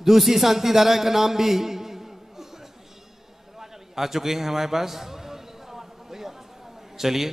दूसरी शांति धारा का नाम भी आ चुके हैं हमारे पास। चलिए।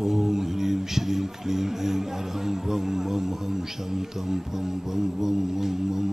ओम ह्रीम श्रीं क्लीम ऐं अरहं वं वं हं शं तं पं वं वं वं मम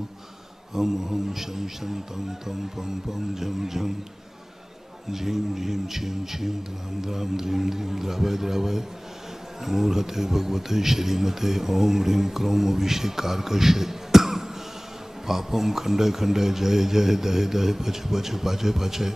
हम हम, शं शं, तं तं, पं पं झं झं झीं झीं, छीं छीं, द्रां द्रां, द्रीं द्रीं, द्रावय द्रावय। नमोहते भगवते श्रीमते ओम ह्रीं क्रोम अभिषेकारकस्य पापम खंडय खंडय, जय जय, दहे दहे, पच पच, पाचे पाचे।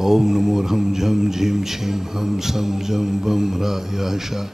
ओम नमो हम झम झीम छीम हम सम जम बम रा याशा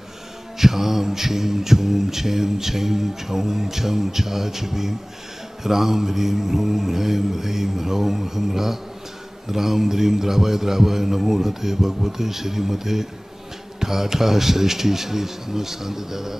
छाम छीम छूम छेम छेम छौम छम छा छीम राम ह्रीम ह्रूम ह्रैम ह्रीम ह्रौम ह्रम रा द्राम द्रीम द्रावय द्रावय नमो हते भगवते श्रीमते। ठाठा श्रेष्ठी श्री समशांत दारा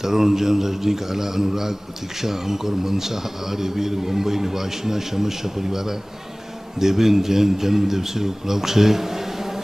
तरुण जन रजनी काला अनुराग प्रतीक्षा अंकुर मनसा आर्य वीर मुंबई निवासिना शमस्य परिवार। देवेन जैन जन्म दिवसीय उपलक्ष्य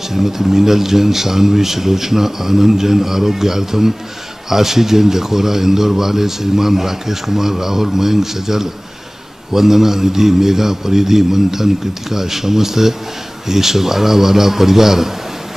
श्रीमती मीनल जैन सानवी सुलोचना आनंद जैन आरोग्यार्थम। आशी जैन जखोरा इंदौर वाले श्रीमान राकेश कुमार, राहुल मयंक, सजल, वंदना निधि, मेघा, परिधि, मंथन, कृतिका, समस्त ये आरा वाला परिवार,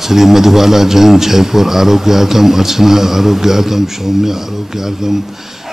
श्री मधुबाला जैन, जयपुर, आरोग्यार्थम, अर्चना, आरोग्यार्थम, सौम्य, आरोग्यार्थम,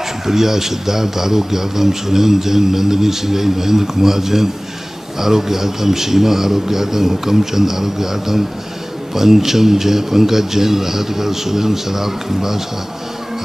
सुप्रिया, सिद्धार्थ, आरोग्यार्थम, सुरेंद्र जैन, नंदिनी सिंह, महेंद्र कुमार जैन, आरोग्यार्थम, सीमा, आरोग्यार्थम हुकम चंद आरोग्यार्थम पंचम जय पंकज जैन राहतगढ़ सुरेंद्र सराब खिम्बासा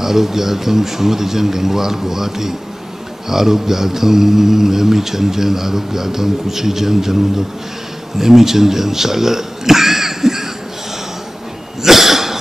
आरोग्यार्थम सुमति जैन गंगवाल गुवाहाटी, आरोग्यार्थम नेमी चंद जैन, आरोग्यार्थम कुशी जैन जन्म नेमी चंद जैन, सागर।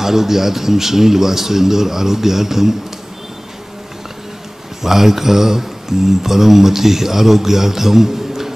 आरोग्यार्थम सुनील वास्तव इंदौर आरोग्यार्थम बाहर का परम मति आरोग्यार्थम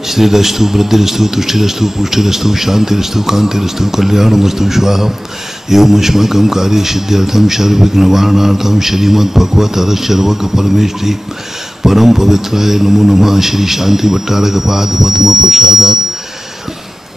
श्री वृद्धिस्तु वृद्धि रस्तु तुष्टि रस्तु पुष्टि रस्तु शांति रस्तु कांति रस्तु कल्याण वस्तु स्वाहा। एवं अस्माकम कार्य सिद्ध्यर्थम सर्वविघ्न वारणार्थम श्रीमद भगवत हरश्चर्वक परमेश्वरी परम पवित्राय नमो नमः श्री शांति भट्टारक पाद पद्म प्रसादात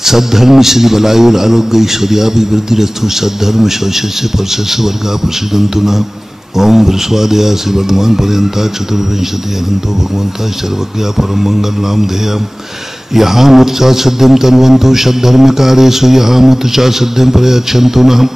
सद्धर्म श्री बलायुर आरोग्य ऐश्वर्याभिवृद्धि रस्तु सद्धर्म शौशस्य परशस्य वर्गा न। ओम विश्वादया श्री वर्धमान पर्यंता चतुर्विंशति अहंतो भगवंता सर्वज्ञा परम मंगल नाम ध्येय। यहाँ मुत्सा सद्यम तन्वंतु सद्धर्म कार्यु यहाँ मुत्सा सद्यम प्रयच्छन्तु न।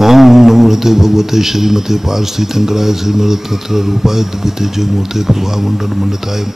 ओम नमृते भगवते श्रीमते पार्थिव शंकराय श्रीमद रूपाय दिव्य जो मूर्ते प्रभामंडल मंडताय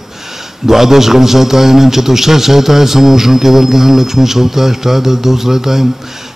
द्वादश गण सहताय चतुष्ट सहताय समोषण केवल ज्ञान लक्ष्मी सौता अष्टादश दोष रहताय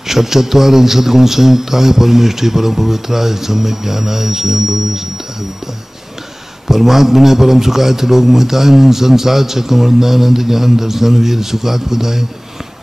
षटचत्वार सदगुण संयुक्ताय परमेष्ठी परम पवित्राय सम्यक ज्ञानाय स्वयं भव्य सिद्धाय विद्याय परमात्मा ने परम सुखाय लोक महताय, संसार से कमरदानंद ज्ञान, दर्शन वीर सुखात पदाय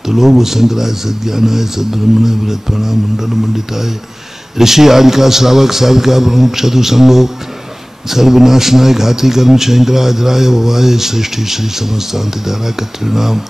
तो लोग शंकराय सद्ञानाय सद्ब्रह्मण व्रत प्रणाम, मंडल मंडिताय। ऋषि आदिका श्रावक साविका प्रमुख सदु संगो सर्वनाशनाय घाती कर्म शंकराय भवाय सृष्टि श्री समस्त शांति धारा कत्रिणाम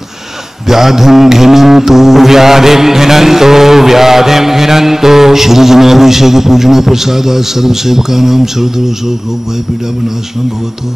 व्याधिम घिनंतु व्याधिम घिनंतो व्याधिम घिनंतो श्री जनाभिषेक पूजन प्रसाद आज सर्व सेवका नाम सर्वदोषो रोग भय पीड़ा विनाशनम भवतो।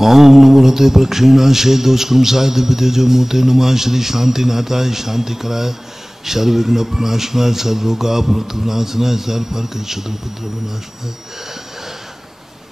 ओम नमो रते प्रक्षिणाशे दोषक्रम साय दिव्य तेजो मूर्ते नमः, श्री शांति नाथाय शांति कराय सर्वविघ्न प्रनाशनाय सर्वरोगा प्रतुनाशनाय सर्व शत्रुपुत्र विनाशनाय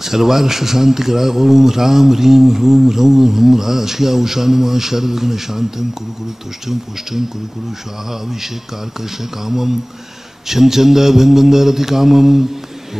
सर्वार्ष शांति करा ओम राम ह्रीम ह्रूम ह्रौम ह्रूम राशिया उषा नमा सर्वघ्न शांतिम कुरु कुरु तुष्टिम पुष्टिम कुरु कुरु स्वाहा अभिषेक कारकश कामम छंद भिन्द रति कामम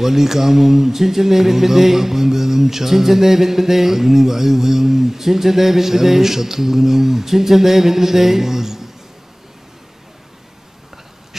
वली कामम चिंचने बिंदे पापम चिंचने बिंदे अग्नि वायु भयम चिंचने बिंदे सर्व शत्रुघ्नम चिंचने बिंदे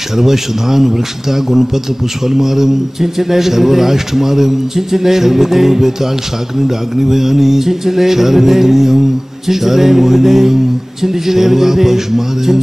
सर्वशुधान वृक्षता गुणपत्र पुष्पल मारम चिंचने सर्वराष्ट्र मारम चिंचने सर्वकुल बेताल साग्नि डाग्नि भयानी सर्वदनीयम सर्वमोहनीयम सर्वापशमारम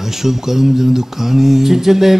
अशुभ कर्म जन दुखानी चिंचने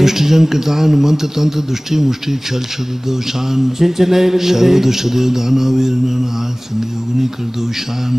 दुष्ट जन कृतान मंत्र तंत्र दुष्टि मुष्टि छल छल दोषान सर्व दुष्ट देव दानव वीर नरनाथ संयोगनी कर दोषान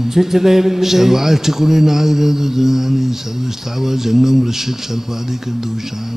सर्वाष्ट कुली नाग जनानी सर्व स्थावर जंगम ऋषिक सर्पादि कर दोषान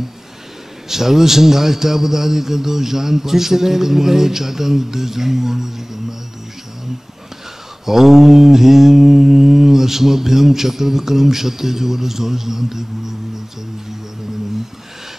सर्व सिंहाष्टापदादि कर दोषान कर्माणो चाटन उद्देशन मोहन करना दोषान ओम ह्रीं अस्मभ्यं चक्र विक्रम सत्य ज़ोर शांति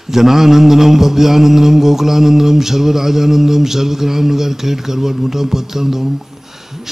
जनानंदनम भव्यानंदनम गोकुलानंदनम सर्वराजानंदनम सर्वग्राम नगर खेट करवट मुठम पत्थर दौड़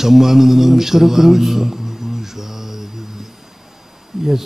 सम्मानंदनम सर्वानंदनम स्वाहा यस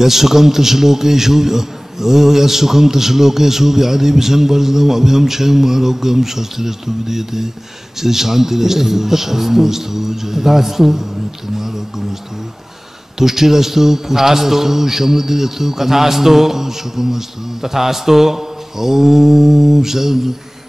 यत्सुखम तश्लोकेशु यत्सुखम तश्लोकेशु व्याधि विषण वर्धनम अभयम क्षयम आरोग्यम स्वस्तिरस्तु विधीयते श्री शांतिरस्तु सर्वमस्तु जय तथास्तु। नित्यम आरोग्यमस्तु तुष्टिरस्तु। पुष्टिरस्तु समृद्धिरस्तु तथास्तु। कल्याणमस्तु, सुखमस्तु तथास्तु ओम सर्व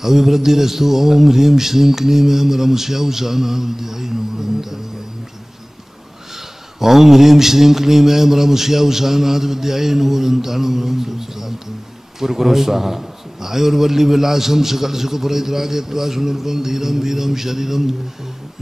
अभिवृद्धिरस्तु ओम ह्रीं श्रीं क्लीं ऐं रमस्याउ सानाद्याय नमो ओम ह्रीं श्रीं क्लीं ऐं रमस्याउ सानाद विद्याय नमो गुरु गुरु स्वाहा आयुर्वल्ली विलासम सकल सुख परित्राजयत्वा सुनल्पम धीरम वीरम शरीरम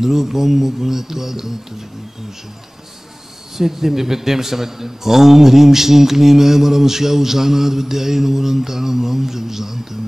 निरूपम समृद्धि ओम ह्रीं श्रीं क्लीं ऐं रमस्याउ सानाद विद्याय नमो रम जग शांतम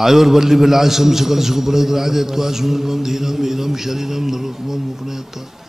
आयुर्वल्ली विलासम सकल सुख परित्राजयत्वा सुनल्पम धीरम वीरम शरीरम निरूपम उपनयत्वा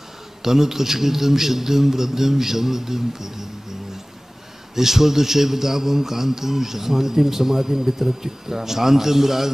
तनुत्कृतम सिद्धिम वृद्धिम समृद्धिम ईश्वर चैव तापम कांतम शांति शांतिम समाधिम शांतिम विराज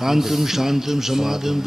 कांतिम शांतिम समाधिम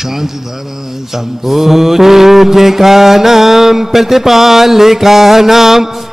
शांति धारा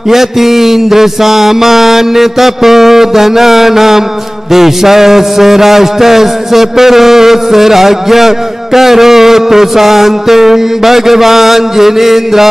यतीन्द्र सामान्य तपोधनानां देशस्य राष्ट्रस्य पुरुष राज्य करोतु शान्तिं भगवान् जिनेन्द्र।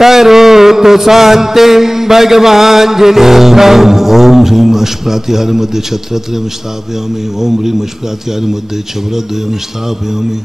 करोतु शान्तिं भगवान् जिनेन्द्र। ओम ओम ह्रीं अष्प्रातिहार मध्ये छत्रत्रयं स्थापयामि। ओम ह्रीं अष्प्रातिहार मध्ये छवरद्वयं स्थापयामि।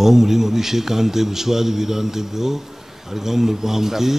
ओम ह्रीं अभिषेकान्ते विश्वाद नृपामति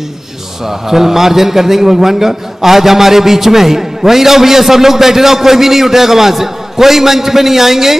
चल मार्जन कर देंगे भगवान का। आज हमारे बीच में ही। वहीं रहो भैया सब लोग बैठे रहो कोई भी नहीं उठेगा वहाँ से। कोई मंच पे नहीं आएँगे।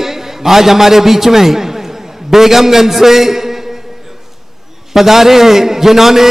आज हमारे बीच में ही। बेगमगंज से पधारे हैं जिन्होंने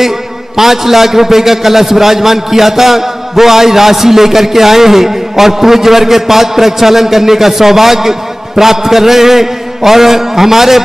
पाँच लाख रुपए का कलश विराजमान किया था वो आज राशि लेकर के आए हैं और पूज्य वर्ग के पाद प्रक्षालन करने का सौभाग्य प्राप्त कर रहे हैं और हमारे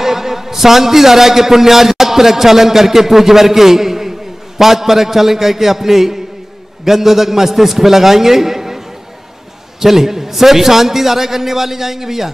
शांति धारा के पुण्यार्थ पाद प्रक्षालन करके पूज्य वर्ग के पाद प्रक्षालन करके अपने गंधोदक मस्तिष्क पे लगाएँगे। चलिए सिर्फ़ शांति धारा करने वाले जाएँगे भैया।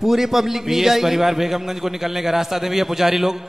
पूरी पब्लिक नहीं जाएगी। परिवार बेगमगंज को निकलने का रास्ता दे भैया पुजारी लोग।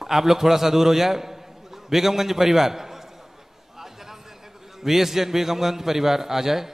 आप लोग थोड़ा सा दूर हो जाए। बेगमगंज परिवार। बीएस जैन बेगमगंज परिवार आ जाए।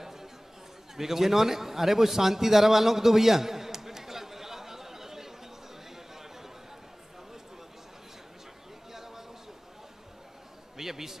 जिन्होंने अरे वो शांति धारा वालों को तो भैया। भैया बीस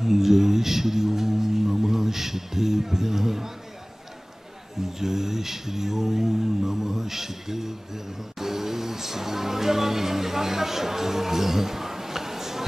जय श्री ओम नमः सिद्धेभ्यः। जय श्री ओम नमः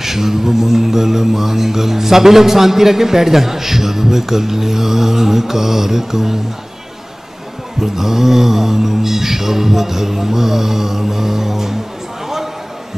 सर्वमंगल मांगल्य सभी लोग शांति रखें बैठ जाए। सर्व कल्याण कारकम प्रधानम सर्वधर्माणां।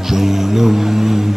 जैनम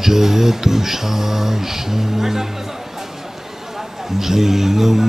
जयतु शासनम। जैनम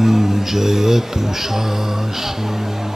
जयतु शासनम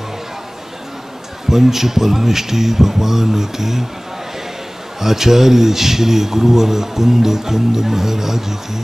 पंच परमिष्टि भगवान की आचार्य श्री गुरुवर कुंद कुंद महाराज की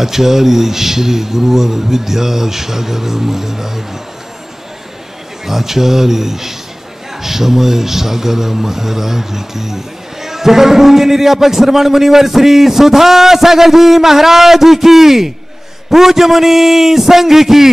आचार्य श्री गुरुवर विद्यासागर महाराज आचार्य समय सागर महाराज की जगत पूज्य निर्यापक श्रवण मुनिवर श्री सुधा सागर जी महाराज की। पूज्य मुनि संघ की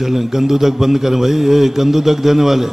चलें गंदूदक बंद करें भाई ये गंदूदक देने वाले।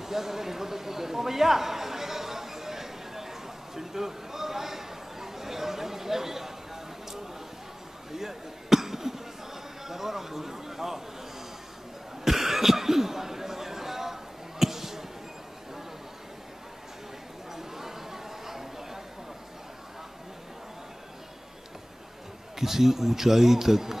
किसी ऊंचाई तक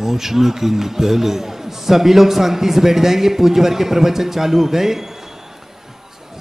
पहुँचने के पहले सभी लोग शांति से बैठ जाएँगे। पूज्यवर के प्रवचन चालू हो गए।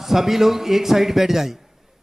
सभी लोग एक साइड बैठ जाएँ।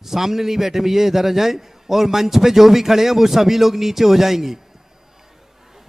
सामने नहीं बैठे ये इधर आ जाएँ और मंच पे जो भी खड़े हैं वो सभी लोग नीचे हो जाएँगे।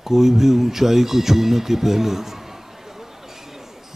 कोई भी ऊंचाई को छूने के पहले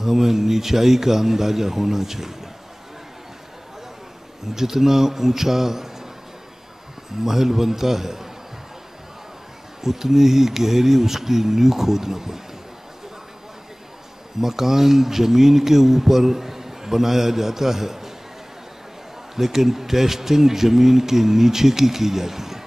हमें नीचाई का अंदाज़ा होना चाहिए। जितना ऊँचा महल बनता है उतनी ही गहरी उसकी नींव खोदना पड़ती। मकान ज़मीन के ऊपर बनाया जाता है, लेकिन टेस्टिंग ज़मीन के नीचे की की जाती है।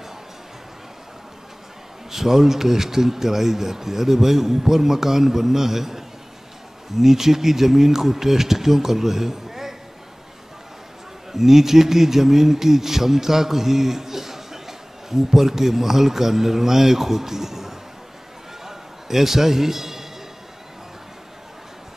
सॉइल टेस्टिंग कराई जाती है। अरे भाई, ऊपर मकान बनना है, नीचे की ज़मीन को टेस्ट क्यों कर रहे हो? नीचे की ज़मीन की क्षमता को ही ऊपर के महल का निर्णायक होती है। ऐसा ही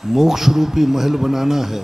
मोक्ष रूपी महल बनाना है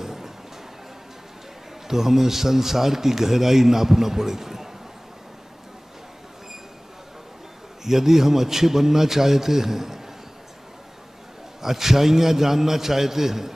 तो हमें संसार की गहराई नापना पड़ेगी। यदि हम अच्छे बनना चाहते हैं, अच्छाइयाँ जानना चाहते हैं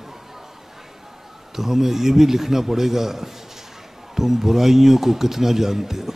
तो हमें ये भी लिखना पड़ेगा, तुम बुराइयों को कितना जानते हो।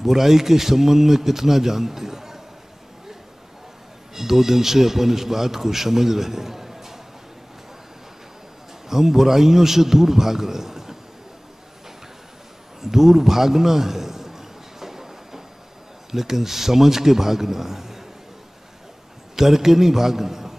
बुराई के संबंध में कितना जानते हो? दो दिन से अपन इस बात को समझ रहे हम बुराइयों से दूर भाग रहे हैं। दूर भागना है, लेकिन समझ के भागना है। डर के नहीं भागना।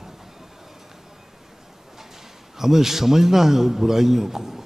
हमें समझना है उन बुराइयों को।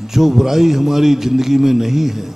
जो बुराई हमारी ज़िंदगी में नहीं है,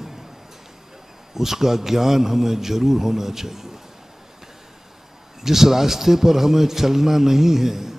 उसका ज्ञान हमें ज़रूर होना चाहिए। जिस रास्ते पर हमें चलना नहीं है,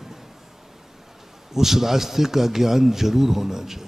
उस रास्ते का ज्ञान ज़रूर होना चाहिए।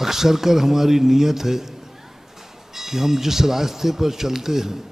अक्सर कर हमारी नीयत है कि हम जिस रास्ते पर चलते हैं,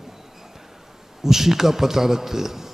उसी का पता रखते हैं।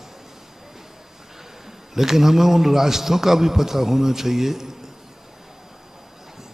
लेकिन हमें उन रास्तों का भी पता होना चाहिए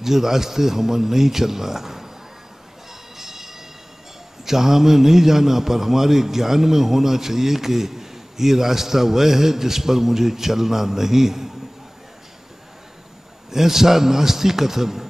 जो रास्ते हमें नहीं चल रहा है, जहाँ हमें नहीं जाना, पर हमारे ज्ञान में होना चाहिए कि ये रास्ता वह है जिस पर मुझे चलना नहीं है। ऐसा नास्तिक कथन,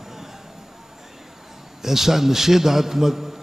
ऐसा निषेधात्मक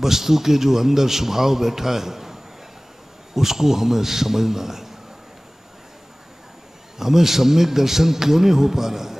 वस्तु के जो अंदर स्वभाव बैठा है, उसको हमें समझना है। हमें सम्यक दर्शन क्यों नहीं हो पा रहा है?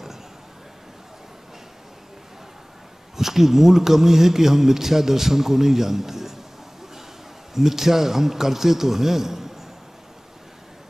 उसकी मूल कमी है कि हम मिथ्या दर्शन को नहीं जानते। मिथ्या हम करते तो हैं,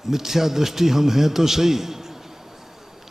मिथ्या दृष्टि हम हैं तो सही,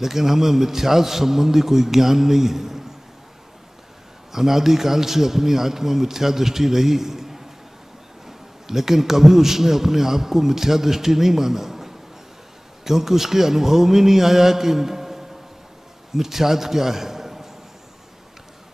लेकिन हमें मिथ्या संबंधी कोई ज्ञान नहीं है। अनादिकाल से अपनी आत्मा मिथ्या दृष्टि रही, लेकिन कभी उसने अपने आप को मिथ्या दृष्टि नहीं माना, क्योंकि उसके अनुभव में नहीं आया कि मिथ्यात क्या है।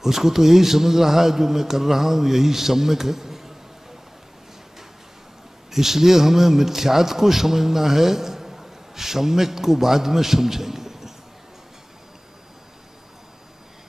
उसको तो यही समझ रहा है, जो मैं कर रहा हूँ, यही सम्यक है। इसलिए हमें मिथ्यात को समझना है, सम्यक को बाद में समझेंगे।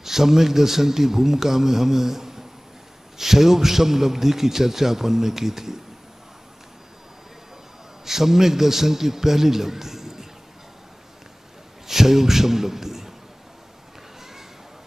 सम्यक दर्शन की भूमिका में हमें क्षयोप समलब्धि की चर्चा अपन ने की थी। सम्यक दर्शन की पहली लब्धि क्षयोप समलब्धि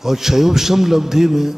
और क्षयोपम लब्धि में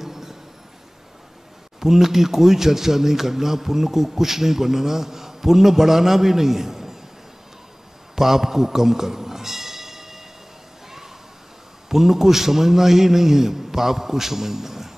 पुण्य की कोई चर्चा नहीं करना, पुण्य को कुछ नहीं बनाना, पुण्य बढ़ाना भी नहीं है। पाप को कम करना। पुण्य को समझना ही नहीं है, पाप को समझना है।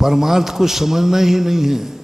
परमार्थ को समझना ही नहीं है,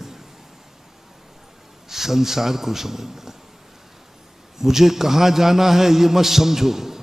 संसार को समझना है। मुझे कहाँ जाना है, ये मत समझो।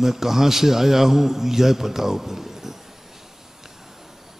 मैं कहाँ से आया हूँ, यह बताओ पहले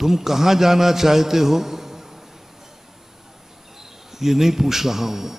तुम कहाँ जाना चाहते हो? ये नहीं पूछ रहा हूँ।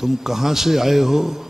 तुम कहाँ से आए हो?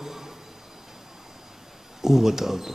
वो बताओ तुम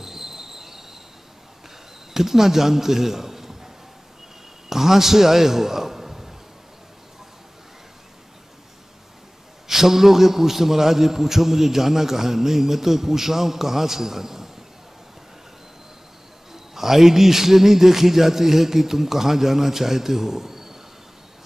कितना जानते हैं आप? कहाँ से आए हो आप? सब लोग ये पूछते, महाराज, ये पूछो, मुझे जाना कहाँ है? नहीं, मैं तो ये पूछ रहा हूँ कहाँ से आना आईडी इसलिए नहीं देखी जाती है कि तुम कहाँ जाना चाहते हो।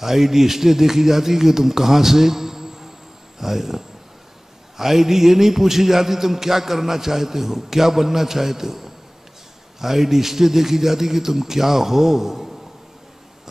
आईडी इसलिए देखी जाती है कि तुम कहाँ से आए। आईडी ये नहीं पूछी जाती तुम क्या करना चाहते हो, क्या बनना चाहते हो। आईडी इसलिए देखी जाती कि तुम क्या हो।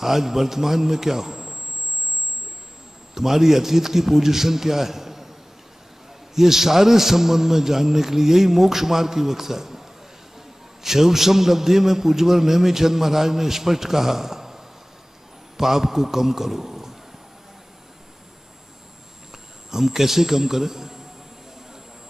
आज वर्तमान में क्या हो। तुम्हारी अतीत की पोजीशन क्या है। ये सारे संबंध में जानने के लिए यही मोक्ष मार्ग की वक्त है। शैवसम लब्धि में पूजवर नेमी चंद महाराज ने स्पष्ट कहा, पाप को कम करो। हम कैसे कम करें?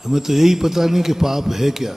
हमें तो यही पता नहीं कि पाप है क्या।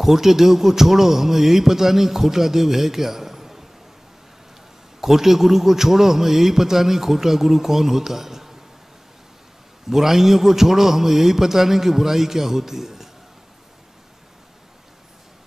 खोटे देव को छोड़ो, हमें यही पता नहीं खोटा देव है क्या। खोटे गुरु को छोड़ो, हमें यही पता नहीं खोटा गुरु कौन होता है। बुराइयों को छोड़ो, हमें यही पता नहीं कि बुराई क्या होती है।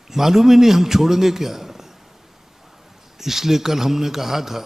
मालूम ही नहीं हम छोड़ेंगे क्या। इसलिए कल हमने कहा था,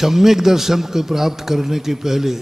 सम्यक दर्शन को प्राप्त करने के पहले,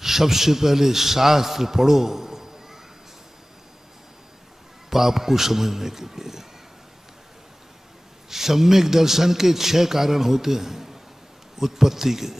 सबसे पहले शास्त्र पढ़ो, पाप को समझने के लिए। सम्यक दर्शन के छह कारण होते हैं उत्पत्ति के।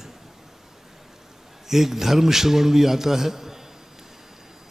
एक धर्म श्रवण भी आता है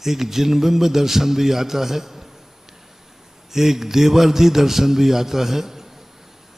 एक जिनबिंब दर्शन भी आता है, एक देवर्धि दर्शन भी आता है,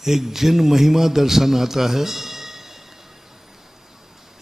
एक जिन महिमा दर्शन आता है,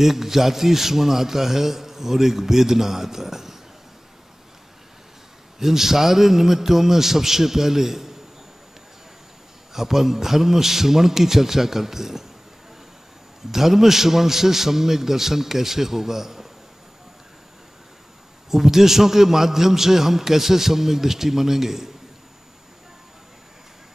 एक जाति स्मरण आता है और एक वेदना आता है। इन सारे निमित्तों में सबसे पहले अपन धर्म श्रवण की चर्चा करते हैं। धर्म श्रवण से सम्यक दर्शन कैसे होगा? उपदेशों के माध्यम से हम कैसे सम्यक दृष्टि बनेंगे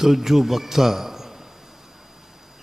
तो जो वक्ता,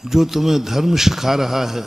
जो तुम्हें धर्म सिखा रहा है,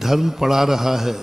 धर्म पढ़ा रहा है,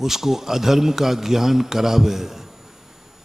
उसको अधर्म का ज्ञान करावे।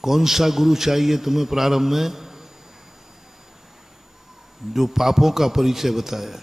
कौन सा गुरु चाहिए तुम्हें प्रारंभ में? जो पापों का परिचय बताए,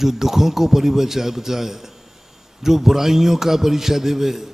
जो दुखों को परिचय बताए जो बुराइयों का परिचय देवे,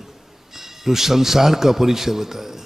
जो संसार का परिचय बताए।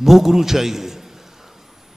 वो गुरु चाहिए।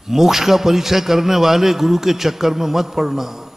मोक्ष का परिचय करने वाले गुरु के चक्कर में मत पड़ना।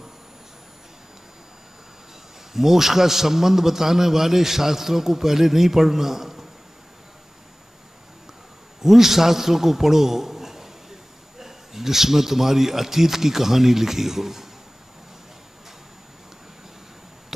मोक्ष का संबंध बताने वाले शास्त्रों को पहले नहीं पढ़ना। उन शास्त्रों को पढ़ो जिसमें तुम्हारी अतीत की कहानी लिखी हो।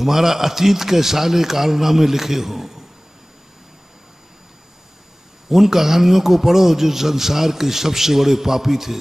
तुम्हारा अतीत के सारे कारनामे लिखे हो। उन कहानियों को पढ़ो जो संसार के सबसे बड़े पापी थे।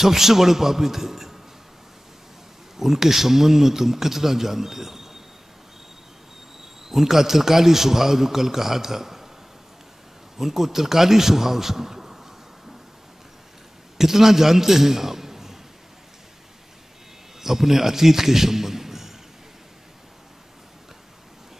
सबसे बड़े पापी थे। उनके संबंध में तुम कितना जानते हो। उनका त्रिकाली स्वभाव जो कल कहा था, उनको त्रिकाली स्वभाव समझो। कितना जानते हैं आप? अपने अतीत के संबंध में।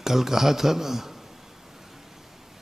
कल कहा था ना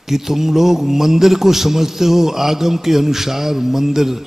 कि तुम लोग मंदिर को समझते हो, आगम के अनुसार मंदिर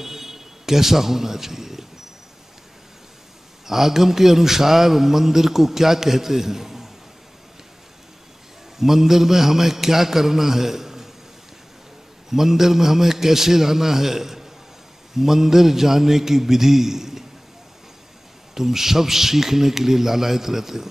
कैसा होना चाहिए। आगम के अनुसार मंदिर को क्या कहते हैं? मंदिर में हमें क्या करना है? मंदिर में हमें कैसे रहना है? मंदिर जाने की विधि तुम सब सीखने के लिए लालायत रहते हो।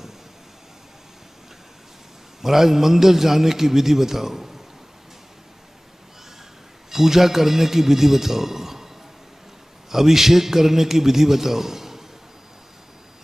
महाराज, मंदिर जाने की विधि बताओ। पूजा करने की विधि बताओ। अभिषेक करने की विधि बताओ।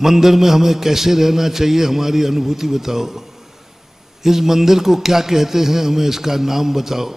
मंदिर में हमें कैसे रहना चाहिए हमारी अनुभूति बताओ। इस मंदिर को क्या कहते हैं हमें इसका नाम बताओ।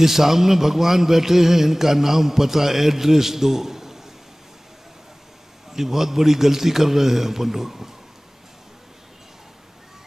ये सामने भगवान बैठे हैं, इनका नाम पता, एड्रेस दो। ये बहुत बड़ी गलती कर रहे हैं अपन लोग।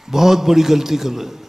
बहुत बड़ी गलती कर रहे हैं।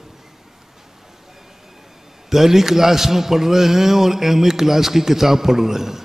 पहली क्लास में पढ़ रहे हैं और एमए क्लास की किताब पढ़ रहे हैं।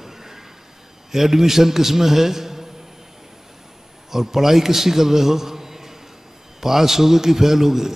एडमिशन किसमें है? और पढ़ाई किसकी कर रहे हो? पास हो गए कि फेल हो गए?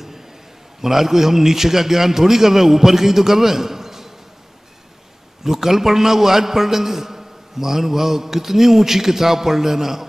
महाराज, कोई हम नीचे का ज्ञान थोड़ी कर रहे हैं? ऊपर के तो कर रहे हैं। जो कल पढ़ना वो आज पढ़ लेंगे। महानुभाव, कितनी ऊँची किताब पढ़ लेना।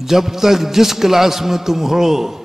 जब तक जिस क्लास में तुम हो,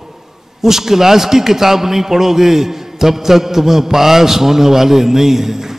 उस क्लास की किताब नहीं पढ़ोगे, तब तक तुम्हें पास होने वाले नहीं हैं।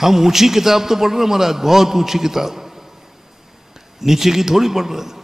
हम ऊँची किताब तो पढ़ रहे हैं महाराज, बहुत ऊँची किताब। नीचे की थोड़ी पढ़ रहे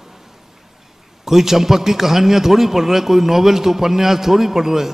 कोई चंपक की कहानियाँ थोड़ी पढ़ रहे हैं, कोई नॉवेल तो उपन्यास थोड़ी पढ़ रहे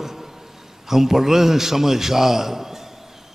हम पढ़ रहे हैं समय सार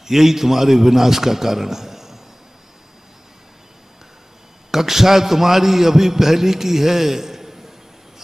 यही तुम्हारे विनाश का कारण है। कक्षा तुम्हारी अभी पहली की है।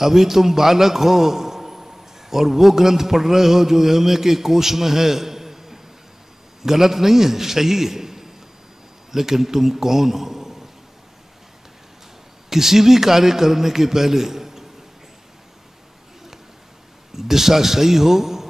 अभी तुम बालक हो और वो ग्रंथ पढ़ रहे हो जो एम के कोष में है, गलत नहीं है, सही है। लेकिन तुम कौन हो? किसी भी कार्य करने के पहले दिशा सही हो,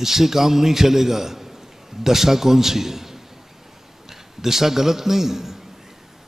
इससे काम नहीं चलेगा। दशा कौन सी है? दिशा गलत नहीं है।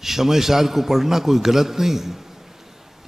समय सार को पढ़ना कोई गलत नहीं है।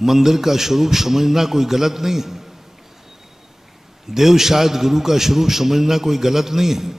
मंदिर का स्वरूप समझना कोई गलत नहीं है। देव शायद गुरु का स्वरूप समझना कोई गलत नहीं है।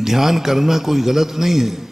ध्यान करना कोई गलत नहीं है।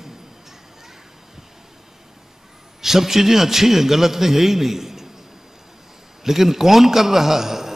सब चीज़ें अच्छी हैं, गलत नहीं है ही नहीं। लेकिन कौन कर रहा है?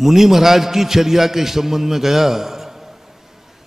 मुनि महाराज की चर्या के संबंध में गया।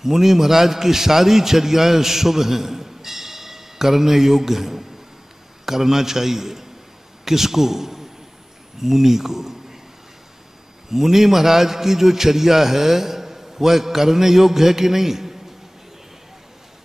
मुनि महाराज की सारी चर्याएँ शुभ हैं, करने योग्य हैं। करना चाहिए। किसको? मुनि को। मुनि महाराज की जो चर्या है, वह करने योग्य है कि नहीं?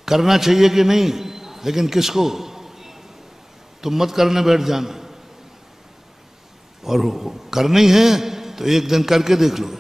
करना चाहिए कि नहीं? लेकिन किसको? तुम मत करने बैठ जाना। और करना ही तो एक दिन करके देख लो।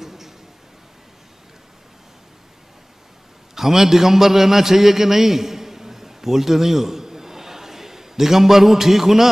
हमें दिगंबर रहना चाहिए कि नहीं? बोलते नहीं हो। दिगंबर हूँ ठीक हूँ ना?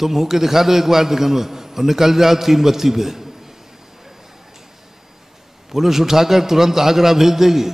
तुम होके दिखा दो एक बार दिगंबर। और निकल जाओ तीन बत्ती पे। पुलिस उठाकर तुरंत आगरा भेज देगी।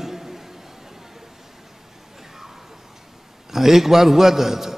हाँ एक बार हुआ था ऐसा।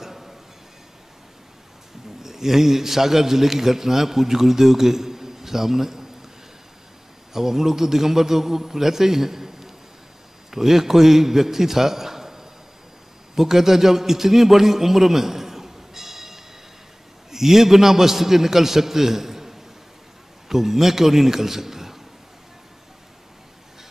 यही सागर ज़िले की घटना है, पूज्य गुरुदेव के सामने। अब हम लोग तो दिगंबर तो रहते ही हैं। तो एक कोई व्यक्ति था वो कहता है, जब इतनी बड़ी उम्र में ये बिना वस्त्र के निकल सकते हैं तो मैं क्यों नहीं निकल सकता?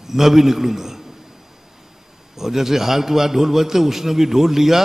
मैं भी निकलूँगा। और जैसे हार के बाद ढोल बजते, उसने भी ढोल लिया,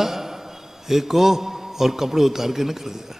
एक को और कपड़े उतार के निकल गया।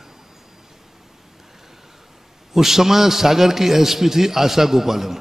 उस समय सागर की एसपी थी आशा गोपालन।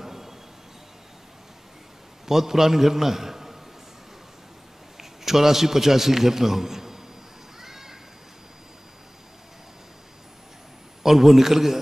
बहुत पुरानी घटना है। चौरासी पचासी की घटना होगी। और वो निकल गया।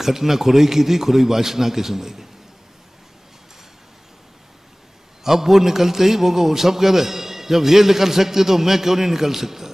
घटना खुरई की थी, खुरई वासना के समय की। अब वो निकलते ही वो वो सब कह रहे, जब ये निकल सकते तो मैं क्यों नहीं निकल सकता?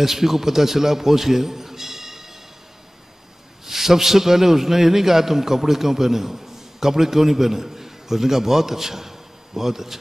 एसपी को पता चला, पहुँच गए। सबसे पहले उसने ये नहीं कहा, तुम कपड़े क्यों पहने हो? कपड़े क्यों नहीं पहने? उसने कहा, बहुत अच्छा बहुत अच्छा।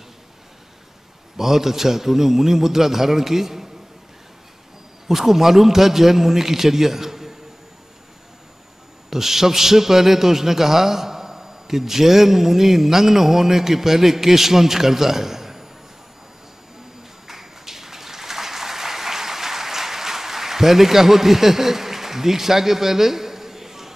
बहुत अच्छा तूने मुनि मुद्रा धारण की। उसको मालूम था जैन मुनि की चर्या तो सबसे पहले तो उसने कहा कि जैन मुनि नग्न होने के पहले केस केशवंश करता है। पहले क्या होती है? दीक्षा के पहले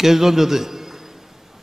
केशवंश होते।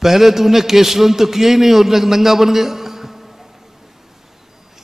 पहले तूने केशवंश तो किया ही नहीं और नंगा बन गया।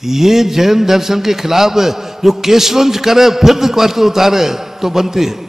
ये जैन दर्शन के खिलाफ जो केशवंश करे, फिर वस्त्र उतारे तो बनती है।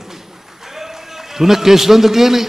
तूने तो किए नहीं।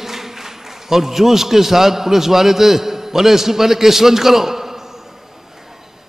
और जो उसके साथ पुलिस वाले थे, बोले इसके पहले केशवंश करो।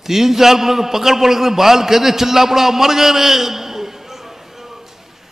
तीन चार पुलिस पकड़ पकड़ कर बाल कहते, चिल्ला पड़ा, मर गए रे।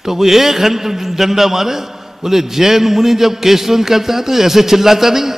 तो वो एक घंटे डंडा मारे, बोले, जैन मुनि जब केशवंश करता है तो ऐसे चिल्लाता नहीं।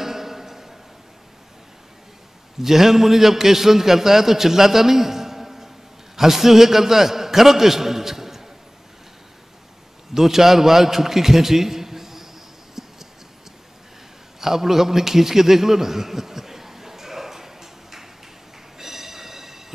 जैन मुनि जब केशवंश करता है तो चिल्लाता नहीं है। हँसते हुए करता है, करो केशवंश दो चार बार छुटकी खींची। आप लोग अपने खींच के देख लो ना।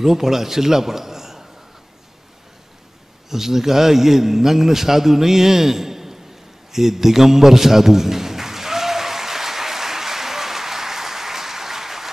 रो पड़ा, चिल्ला पड़ा। उसने कहा, ये नग्न साधु नहीं है, ये दिगंबर साधु है।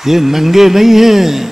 ये नंगे नहीं है,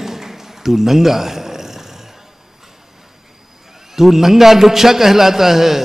तू नंगा है। तू नंगा लुच्छा कहलाता है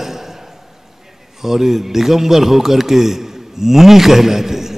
और ये दिगंबर होकर के मुनि कहलाते हैं।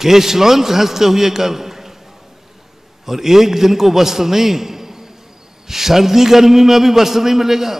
केशलौंच हँसते हुए कर, और एक दिन को वस्त्र नहीं, सर्दी गर्मी में भी वस्त्र नहीं मिलेगा,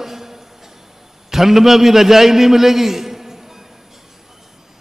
ठंड में भी रजाई नहीं मिलेगी,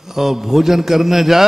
और भोजन करने जा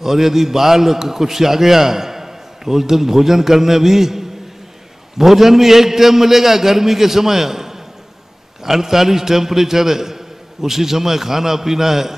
और यदि बाल कुछ आ गया तो उस दिन भोजन करने भी, भोजन भी एक टाइम मिलेगा गर्मी के समय। अड़तालीस टेम्परेचर है, उसी समय खाना पीना है।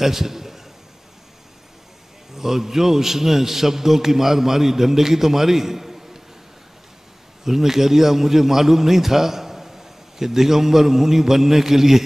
ऐसे। और जो उसने शब्दों की मार मारी, डंडे की तो मारी, उसने कह दिया, मुझे मालूम नहीं था कि दिगंबर मुनि बनने के लिए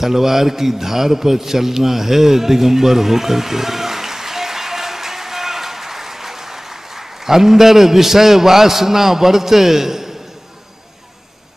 तलवार की धार पर चलना है दिगंबर होकर के। अंदर विषय वासना बरते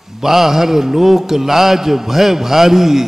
बाहर लोक लाज भय भारी,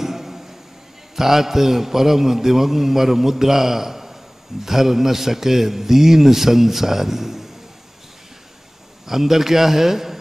तात परम दिवंबर मुद्रा, धर न सके दीन संसारी। अंदर क्या है?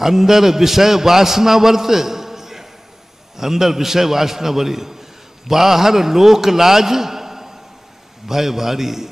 अंदर विषय वासना बरते अंदर विषय वासना बड़ी बाहर लोक लाज, भय भारी।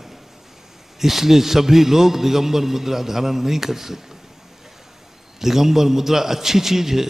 इसलिए सभी लोग दिगंबर मुद्रा धारण नहीं कर सकते। दिगंबर मुद्रा अच्छी चीज़ है,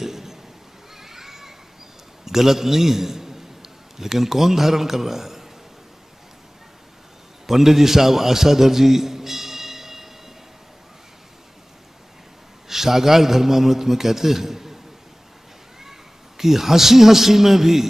गलत नहीं है, लेकिन कौन धारण कर रहा है? पंडित जी साहब आशाधर जी, सागार धर्मामृत में कहते हैं कि हँसी हँसी में भी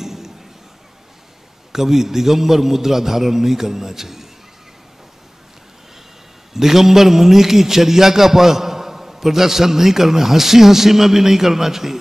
कभी दिगंबर मुद्रा धारण नहीं करना चाहिए। दिगंबर मुनि की चर्या का प्रदर्शन नहीं करना हँसी हँसी में भी नहीं करना चाहिए।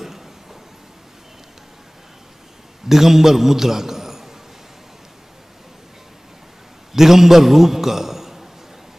दिगंबर मुद्रा का, दिगंबर रूप का,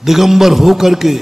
दिगंबर होकर के,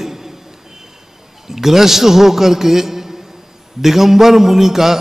ग्रस्त होकर के दिगंबर मुनि का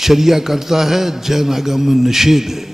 चर्या करता है, जैन आगम में निषेध है।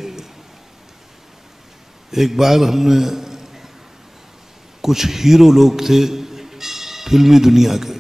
एक बार हमने कुछ हीरो लोग थे फिल्मी दुनिया के।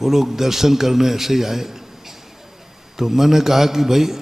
वो लोग दर्शन करने ऐसे ही आए। तो मैंने कहा कि भाई,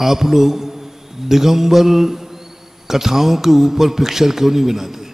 आप लोग दिगंबर कथाओं के ऊपर पिक्चर क्यों नहीं बनाते?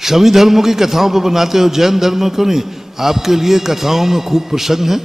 सभी धर्मों की कथाओं पर बनाते हो, जैन धर्म क्यों नहीं? आपके लिए कथाओं में खूब प्रसंग है।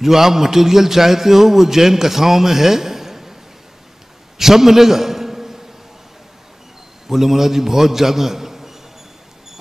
जो आप मटेरियल चाहते हो, वो जैन कथाओं में है। सब मिलेगा। बोले, महाराज जी, बहुत ज़्यादा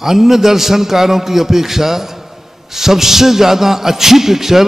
अन्य दर्शनकारों की अपेक्षा सबसे ज़्यादा अच्छी पिक्चर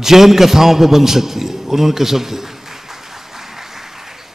जैन कथाओं पर बन सकती है। उन्होंने कैसे दिए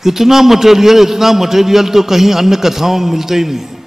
इतना मटेरियल इतना मटेरियल तो कहीं अन्य कथाओं में मिलता ही नहीं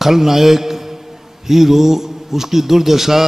खलनायक हीरो उसकी दुर्दशा,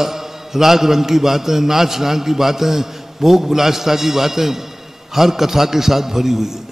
राग रंग की बातें, नाच रंग की बातें, भोग विलासता की बातें हर कथा के साथ भरी हुई है।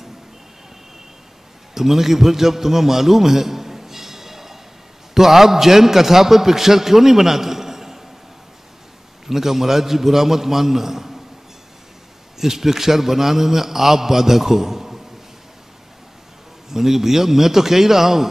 तो मैंने कि फिर जब तुम्हें मालूम है तो आप जैन कथा पर पिक्चर क्यों नहीं बनाते? मैंने कहा, महाराज जी, बुरा मत मानना। इस पिक्चर बनाने में आप बाधक हो। मैंने कहा, भैया, मैं तो कह ही रहा हूँ।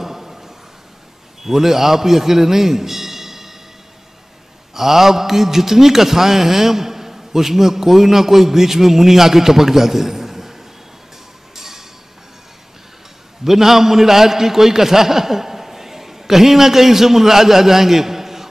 बोले, आप ही अकेले नहीं। आपकी जितनी कथाएँ हैं, उसमें कोई ना कोई बीच में मुनि आके टपक जाते हैं। बिना मुनिराज की कोई कथा, कहीं ना कहीं से मुनिराज आ जाएँगे।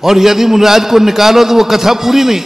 और यदि मुनिराज को निकालो तो वो कथा पूरी नहीं।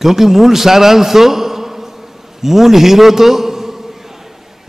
क्योंकि मूल सारांश तो मूल हीरो तो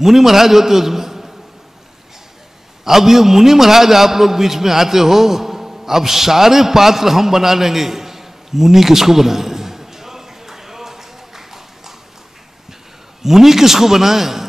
मुनि महाराज होते उसमें। अब ये मुनि महाराज आप लोग बीच में आते हो अब सारे पात्र हम बना लेंगे। मुनि किसको बनाए? मुनि किसको बनाए?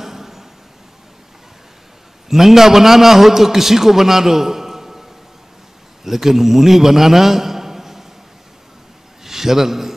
नंगा बनाना हो तो किसी को बना दो लेकिन मुनि बनाना शरण नहीं।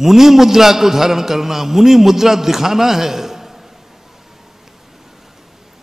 मुनि मुद्रा को धारण करना, मुनि मुद्रा दिखाना है।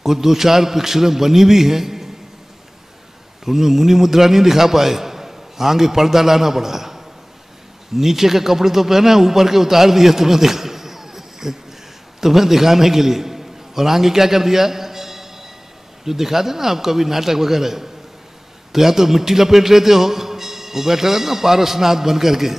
कुछ दो चार पिक्चरें बनी भी हैं। तो उनमें मुनि मुद्रा नहीं दिखा पाए। आगे पर्दा लाना पड़ा। नीचे के कपड़े तो पहने ऊपर के उतार दिए तुम्हें दिखा तुम्हें दिखाने के लिए। और आगे क्या कर दिया? जो दिखा दे ना, आप कभी नाटक वगैरह। तो या तो मिट्टी लपेट लेते हो, वो बैठा रहता ना, पारसनाथ बन करके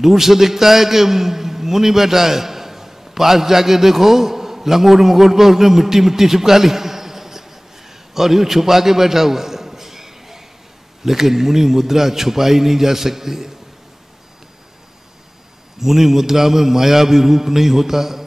दूर से दिखता है कि मुनि बैठा है। पास जाके देखो, लंगोट मगोट पर उसने मिट्टी मिट्टी चिपका ली। और यूँ छुपा के बैठा हुआ है। लेकिन मुनि मुद्रा छुपाई नहीं जा सकती। मुनि मुद्रा में माया भी रूप नहीं होता।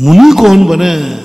मुनि कौन बने?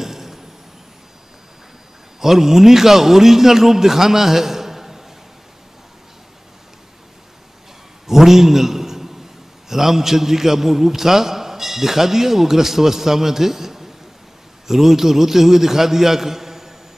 और मुनि का ओरिजिनल रूप दिखाना है। ओरिजिनल। रामचंद्र जी का वो रूप था, दिखा दिया, वो ग्रस्त अवस्था में थे। रोज तो रोते हुए दिखा दिया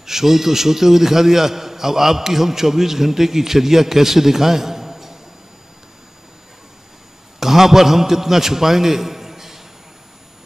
सोए तो सोते हुए दिखा दिया। अब आपकी हम 24 घंटे की चर्या कैसे दिखाएँ? कहाँ पर हम कितना छुपाएँगे?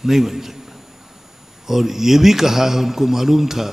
नहीं बन सकता। और ये भी कहा है, उनको मालूम था,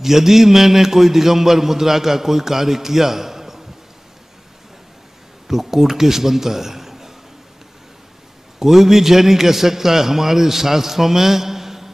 यदि मैंने कोई दिगंबर मुद्रा का कोई कार्य किया तो कोर्ट केस बनता है। कोई भी जैनी कह सकता है, हमारे शास्त्रों में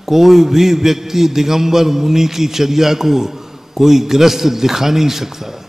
कोई भी व्यक्ति दिगंबर मुनि की चर्या को कोई ग्रस्त दिखा नहीं सकता।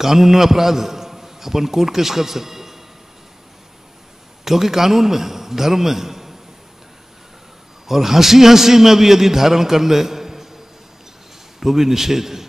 कानून अपराध है, अपन कोर्ट केस कर सकते क्योंकि कानून में है, धर्म में है। और हँसी हँसी में भी यदि धारण कर ले तो भी निषेध है।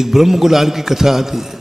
एक ब्रह्म गुलाल की कथा आती है।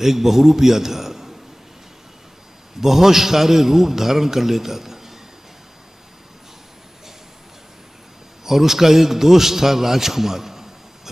एक बहुरूपिया था। बहुत सारे रूप धारण कर लेता था। और उसका एक दोस्त था राजकुमार,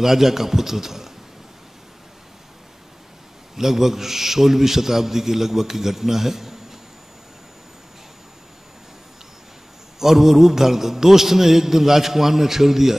राजा का पुत्र था। लगभग सोलहवीं शताब्दी के लगभग की घटना है। और वो रूप धारण था दोस्त ने एक दिन राजकुमार ने छेड़ दिया।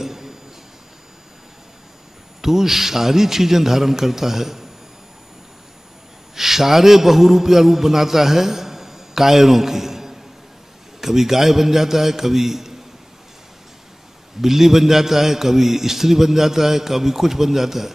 तू सारी चीज़ें धारण करता है। सारे बहुरूपिया रूप बनाता है कायरों की। कभी गाय बन जाता है, कभी बिल्ली बन जाता है, कभी स्त्री बन जाता है, कभी कुछ बन जाता है।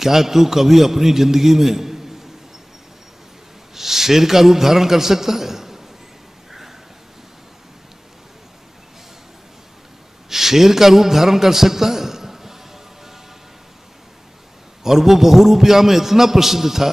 क्या तू कभी अपनी ज़िंदगी में शेर का रूप धारण कर सकता है? शेर का रूप धारण कर सकता है? और वो बहुरूपिया में इतना प्रसिद्ध था,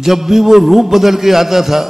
जब भी वो रूप बदल के आता था,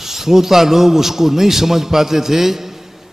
श्रोता लोग उसको नहीं समझ पाते थे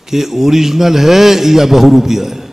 कि ओरिजिनल है या बहुरूपिया है।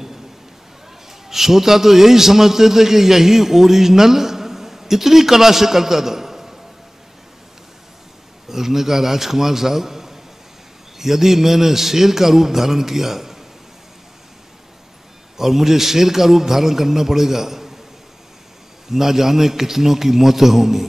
श्रोता तो यही समझते थे कि यही ओरिजिनल इतनी कला से करता था। उसने कहा, राजकुमार साहब, यदि मैंने शेर का रूप धारण किया और मुझे शेर का रूप धारण करना पड़ेगा ना जाने कितनों की मौतें होंगी।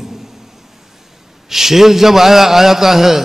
शेर जब आया, आयाता है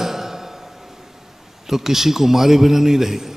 तो किसी को मारे बिना नहीं रहेगा।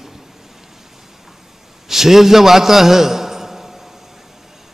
शेर जब आता है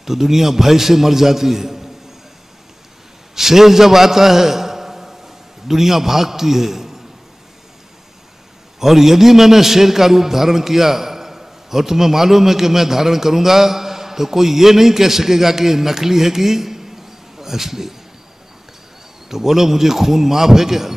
तो दुनिया भय से मर जाती है। शेर जब आता है, दुनिया भागती है। और यदि मैंने शेर का रूप धारण किया, और तुम्हें मालूम है कि मैं धारण करूँगा तो कोई ये नहीं कह सकेगा कि नकली है कि असली। तो बोलो, मुझे खून माफ़ है क्या?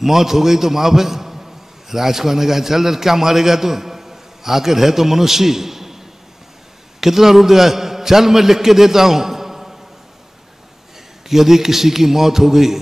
मौत हो गई तो माफ़ है? राजकुमार ने कहा, चल क्या मारेगा तू? आखिर है तो मनुष्य। कितना रूप देगा? चल, मैं लिख के देता हूँ कि यदि किसी की मौत हो गई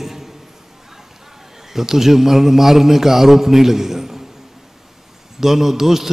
तो तुझे मारने का आरोप नहीं लगेगा। दोनों दोस्त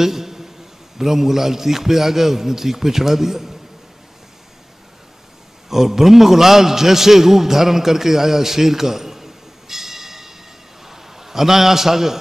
ब्रह्म गुलाल तीख पे आ गए, उसने तीख पे चढ़ा दिया। और ब्रह्म गुलाल जैसे रूप धारण करके आया शेर का, अनायास आ गया।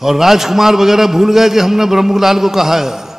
और राजकुमार वगैरह भूल गए कि हमने ब्रह्म गुलाल को कहा है।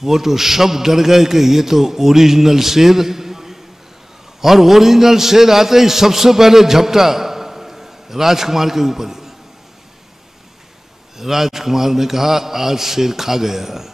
वो तो सब डर गए कि ये तो ओरिजिनल शेर। और ओरिजिनल शेर आते ही सबसे पहले झपटा राजकुमार के ऊपर ही। राजकुमार ने कहा, आज शेर खा गया,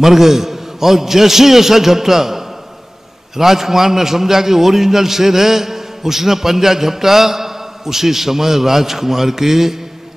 मर गए। और जैसे जैसा झपटा, राजकुमार ने समझा कि ओरिजिनल शेर है, उसने पंजा झपटा, उसी समय राजकुमार के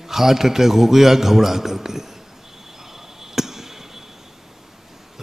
हार्ट अटैक हो गया, घबरा करके।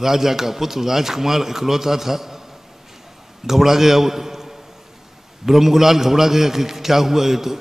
राजा का पुत्र राजकुमार इकलौता था, घबरा गया वो ब्रह्मगुलाल घबरा गया कि क्या हुआ ये तो?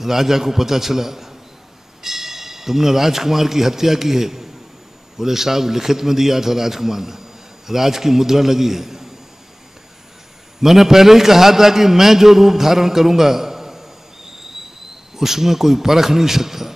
राजा को पता चला तुमने राजकुमार की हत्या की है। बोले, साहब, लिखित में दिया था राजकुमार ने। राज की मुद्रा लगी है। मैंने पहले ही कहा था कि मैं जो रूप धारण करूँगा, उसमें कोई परख नहीं सकता।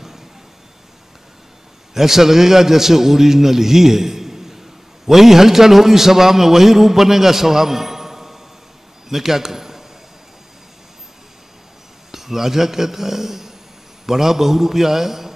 ऐसा लगेगा जैसे ओरिजिनल ही है। वही हलचल होगी सभा में, वही रूप बनेगा सभा में। मैं क्या करूँ? तो राजा कहता है, बड़ा बहुरूपिया आया।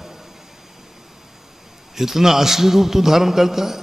इतना असली रूप तू धारण करता है।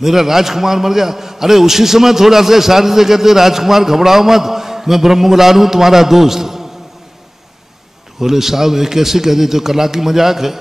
मेरा राजकुमार मर गया। अरे उसी समय थोड़ा सा सारे से कहते, राजकुमार, घबराओ मत, मैं ब्रह्मगुलाल हूँ तुम्हारा दोस्त। तो बोले, साहब ये कैसे कह देते कला की मज़ाक है।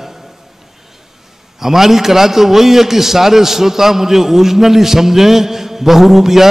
हमारी कला तो वही है कि सारे श्रोता मुझे ओरिजिनली समझें, बहुरूपिया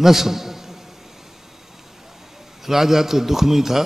न समझ। राजा तो दुख में था।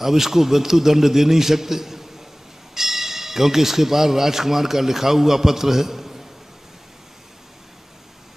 अब इसको मृत्यु दंड दे नहीं सकते। क्योंकि इसके पास राजकुमार का लिखा हुआ पत्र है।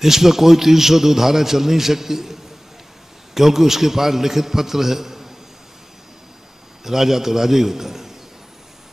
इस पर कोई तीन सौ दो धारा चल नहीं सकती, क्योंकि उसके पास लिखित पत्र है। राजा तो राजा ही होता है।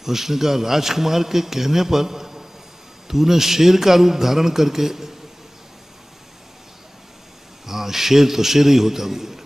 उसने कहा, राजकुमार के कहने पर तूने शेर का रूप धारण करके हाँ शेर तो शेर ही होता भी है।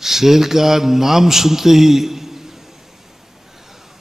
शेर का नाम सुनते ही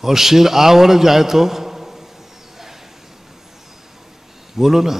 और शेर आ और जाए तो? बोलो ना।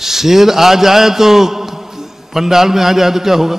शेर आ जाए तो पंडाल में आ जाए तो क्या होगा?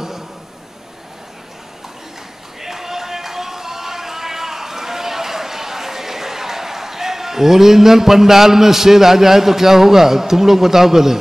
ओरिजिनल पंडाल में शेर आ जाए तो क्या होगा? तुम लोग बताओ पहले।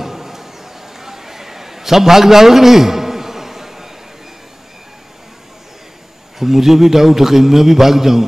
सब भाग जाओगे नहीं? तो मुझे भी डाउट है कहीं मैं भी भाग जाऊँ।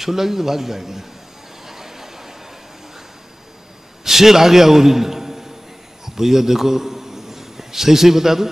छोला जी तो भाग जाएँगे। शेर आ गया ओरिजिनल भैया देखो, सही सही बता दो।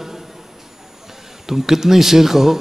तुम कितने शेर कहो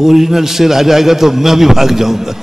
ओरिजिनल शेर आ जाएगा तो मैं भी भाग जाऊँगा।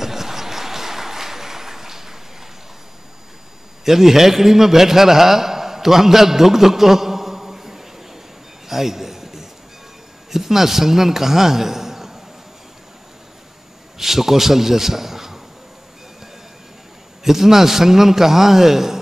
यदि हैकड़ी में बैठा रहा तो अंदर दुख दुख तो आई जाएगी इतना संगन कहाँ है? सुकौशल जैसा। इतना संगन कहाँ है?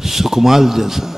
सुकुमाल जैसा।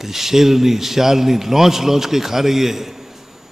कि शेरनी शारनी लौच लौच के खा रही है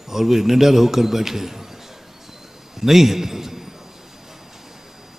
और वे निडर होकर बैठे नहीं है तो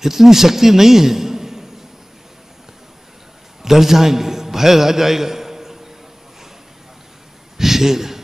इतनी शक्ति नहीं है। डर जाएँगे, भय आ जाएगा। शेर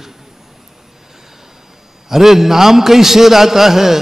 अरे नाम कई शेर आता है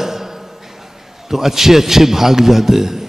तो अच्छे अच्छे भाग जाते हैं।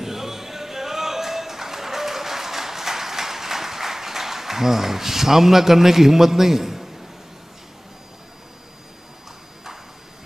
हाँ सामना करने की हिम्मत नहीं है।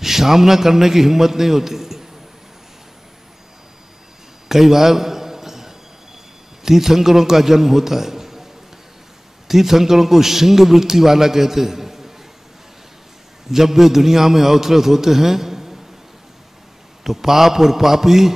सामना करने की हिम्मत नहीं होती। कई बार तीर्थंकरों का जन्म होता है। तीर्थंकरों को सिंह वृत्ति वाला कहते हैं। जब वे दुनिया में अवतरित होते हैं तो पाप और पापी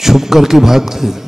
छुप करके भागते हैं।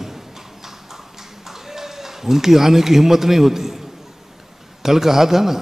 उनकी आने की हिम्मत नहीं होती। कल कहा था ना?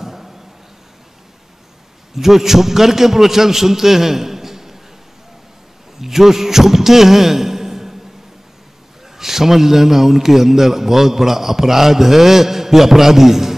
जो छुप करके प्रवचन सुनते हैं, जो छुपते हैं, समझ लेना उनके अंदर बहुत बड़ा अपराध है, ये अपराधी है।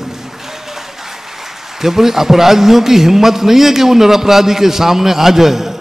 क्योंकि अपराधियों की हिम्मत नहीं है कि वो निरपराधी के सामने आ जाए।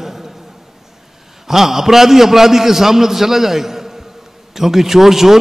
हाँ अपराधी अपराधी के सामने तो चला जाएगा, क्योंकि चोर चोर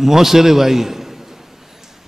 मोहसेरे भाई है।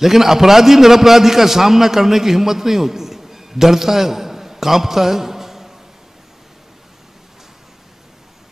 लेकिन अपराधी निरपराधी का सामना करने की हिम्मत नहीं होती। डरता है वो, कांपता है वो।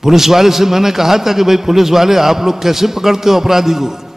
पुलिस वाले से मैंने कहा था कि भाई पुलिस वाले आप लोग कैसे पकड़ते हो अपराधी को?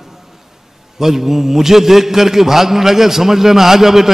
बस मुझे देख करके भागने लगे, समझ लेना, आ जा बेटा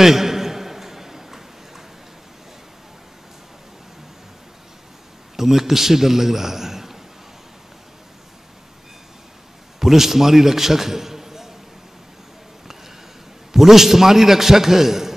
तुम्हें किससे डर लग रहा है? पुलिस तुम्हारी रक्षक है। पुलिस तुम्हारी रक्षक है।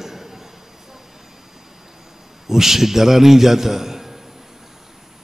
उससे डरा नहीं जाता,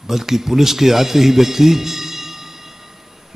बल्कि पुलिस के आते ही व्यक्ति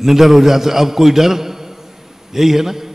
निडर हो जाता। अब कोई डर? यही है ना?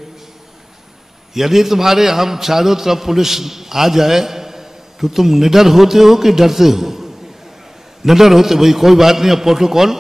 यदि तुम्हारे हम चारों तरफ़ पुलिस आ जाए तो तुम निडर होते हो कि डरते हो? निडर होते, भाई, कोई बात नहीं, अब प्रोटोकॉल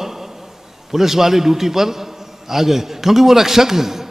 पुलिस वाले ड्यूटी पर आ गए, क्योंकि वो रक्षक हैं।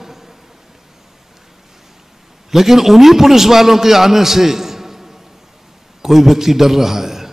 लेकिन उन्हीं पुलिस वालों के आने से कोई व्यक्ति डर रहा है।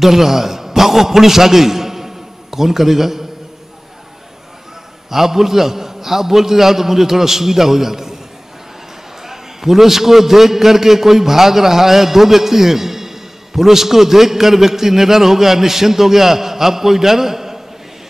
डर रहा है। भागो, पुलिस आ गई। कौन करेगा? आप बोलते जाओ आप बोलते जाओ तो मुझे थोड़ा सुविधा हो जाती है। पुलिस को देख करके कोई भाग रहा है, दो व्यक्ति हैं। पुलिस को देखकर व्यक्ति निडर हो गया, निश्चिंत हो गया अब कोई डर?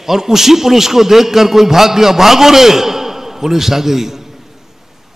और उसी पुलिस को देखकर कोई भाग गया, भागो रे! पुलिस आ गई।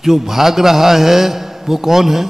जो भाग रहा है, वो कौन है?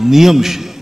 नियम से।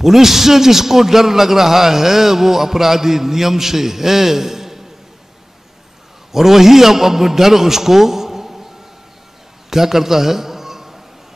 पुलिस से जिसको डर लग रहा है, वो अपराधी नियम से है। और वही अब, अब डर उसको क्या करता है?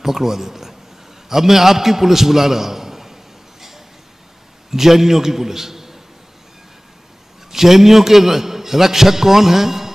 पकड़वा देता है। अब मैं आपकी पुलिस बुला रहा हूँ। जैनियों की पुलिस। जैनियों के रक्षक कौन है?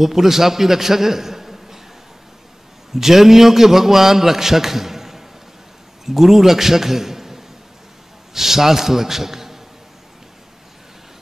वो पुलिस आपकी रक्षक है? जैनियों के भगवान रक्षक हैं। गुरु रक्षक है। शास्त्र रक्षक है।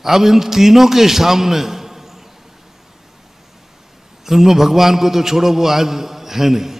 अब इन तीनों के सामने, उनमें भगवान को तो छोड़ो, वो आज है नहीं।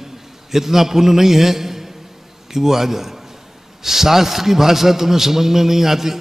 इतना पुण्य नहीं है कि वो आ जाए। शास्त्र की भाषा तुम्हें समझ में नहीं आती।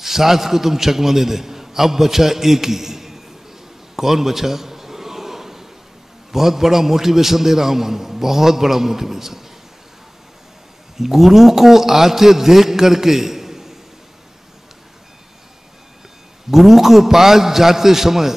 शास्त्र को तुम चकमा दे दे। अब बचा एक ही। कौन बचा? बहुत बड़ा मोटिवेशन दे रहा हूँ मानो। बहुत बड़ा मोटिवेशन। गुरु को आते देख करके गुरु के पास जाते समय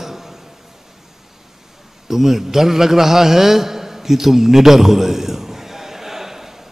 तुम्हें डर लग रहा है कि तुम निडर हो रहे हो।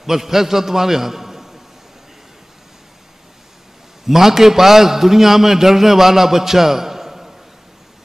बस फैसला तुम्हारे हाथ में। माँ के पास दुनिया में डरने वाला बच्चा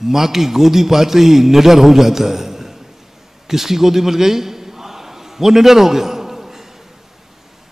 माँ की गोदी पाते ही निडर हो जाता है। किसकी गोदी मिल गई? वो निडर हो गया।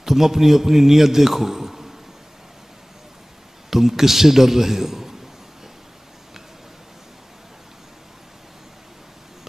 तुम अपनी अपनी नीयत देखो। तुम किससे डर रहे हो?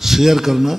शेयर करना,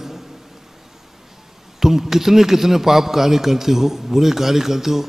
तुम कितने कितने पाप कार्य करते हो, बुरे कार्य करते हो,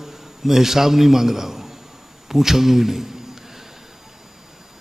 मैं हिसाब नहीं मांग रहा हूँ, पूछूँगा भी नहीं।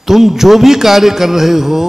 तुम जो भी कार्य कर रहे हो,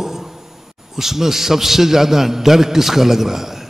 उसमें सबसे ज़्यादा डर किसका लग रहा है?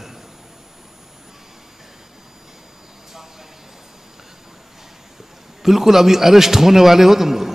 बिल्कुल अभी अरेस्ट होने वाले हो तुम लोग।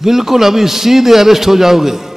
बिल्कुल अभी सीधे अरेस्ट हो जाओगे।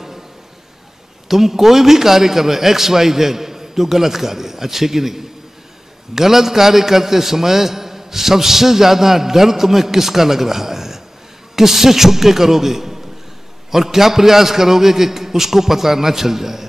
तुम कोई भी कार्य कर रहे हो एक्स वाई जेड जो गलत कार्य अच्छे की नहीं। गलत कार्य करते समय सबसे ज़्यादा डर तुम्हें किसका लग रहा है? किससे छुप के करोगे? और क्या प्रयास करोगे कि उसको पता ना चल जाए?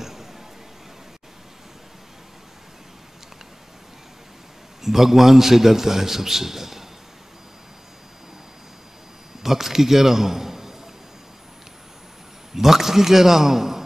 भगवान से डरता है सबसे ज़्यादा। भक्त की कह रहा हूँ। भक्त की कह रहा हूँ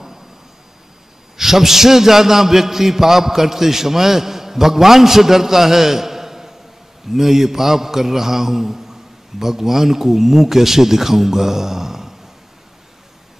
सबसे ज़्यादा व्यक्ति पाप करते समय भगवान से डरता है, मैं ये पाप कर रहा हूँ, भगवान को मुँह कैसे दिखाऊँगा?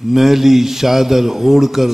मैली चादर ओढ़कर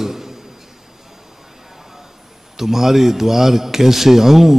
तुम्हारे द्वार कैसे आऊँ?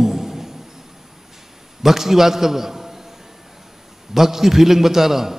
भक्त की बात कर रहा हूँ, भक्त की फीलिंग बता रहा हूँ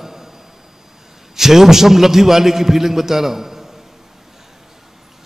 क्षयोपम लब्धि वाले की फीलिंग बता रहा हूँ।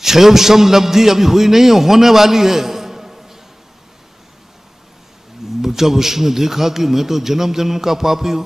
क्षयोपम लब्धि अभी हुई नहीं है होने वाली है। जब उसने देखा कि मैं तो जन्म जन्म का पापी हूँ,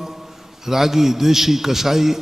रागी, द्वेषी, कसाई,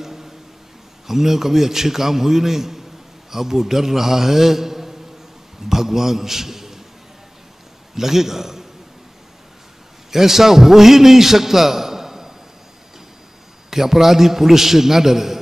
हमने कभी अच्छे काम हुई नहीं। अब वो डर रहा है भगवान से। लगेगा, ऐसा हो ही नहीं सकता कि अपराधी पुलिस से ना डरे।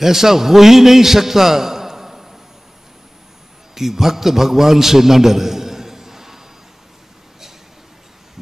ऐसा हो ही नहीं सकता कि भक्त भगवान से ना डरे।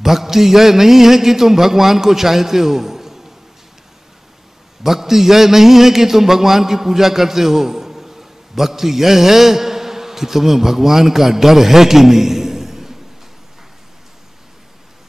भक्ति यह नहीं है कि तुम भगवान को चाहते हो। भक्ति यह नहीं है कि तुम भगवान की पूजा करते हो। भक्ति यह है कि तुम्हें भगवान का डर है कि नहीं।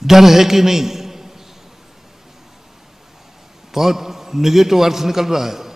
डर है कि नहीं। बहुत निगेटिव अर्थ निकल रहा है।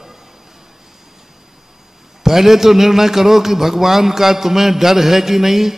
पहले तो निर्णय करो कि भगवान का तुम्हें डर है कि नहीं?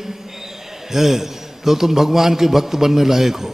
है तो तुम भगवान के भक्त बनने लायक हो।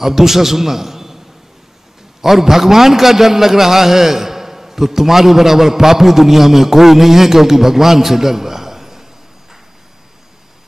अब दूसरा सुनना, और भगवान का डर लग रहा है तो तुम्हारे बराबर पापी दुनिया में कोई नहीं है, क्योंकि भगवान से डर रहा है।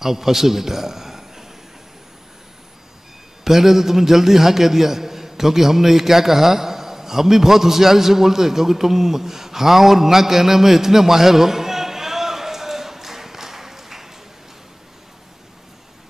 अब फंसे बेटा। पहले तो तुमने जल्दी हाँ कह दिया, क्योंकि हमने ये क्या कहा? हम भी बहुत होशियारी से बोलते हैं, क्योंकि तुम हाँ और ना कहने में इतने माहिर हो।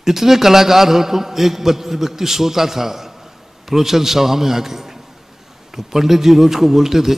इतने कलाकार हो तुम, एक व्यक्ति सोता था प्रवचन सभा में आके तो पंडित जी रोज को बोलते थे,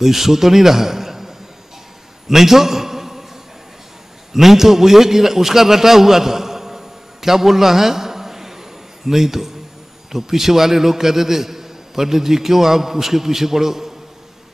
भाई सो तो नहीं रहा है। नहीं तो? नहीं तो वो एक उसका रटा हुआ था। क्या बोलना है? नहीं तो। तो पीछे वाले लोग कहते थे पंडित जी, क्यों आप उसके पीछे पड़ो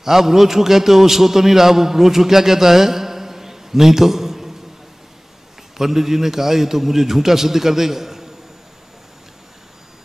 आप रोज को कहते हो, सो तो नहीं रहा, आप रोज को क्या कहता है? नहीं तो। पंडित जी ने कहा, ये तो मुझे झूठा सिद्ध कर देगा।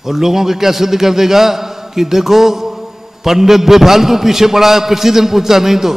और लोगों को क्या सिद्ध कर देगा कि देखो, पंडित बेफालतू पीछे पड़ा है, प्रतिदिन पूछता नहीं तो।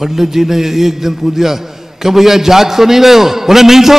पंडित जी ने एक दिन पूछ दिया, क्यों भैया, जाग तो नहीं रहे हो? बोले, नहीं तो।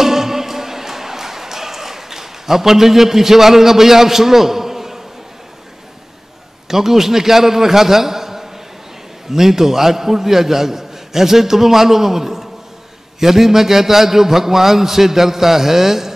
अब पंडित जी पीछे वालों का भैया, आप सुन लो। क्योंकि उसने क्या रट रखा था? नहीं तो आज पूछ दिया जाग। ऐसे ही तुम्हें मालूम है मुझे। यदि मैं कहता जो भगवान से डरता है,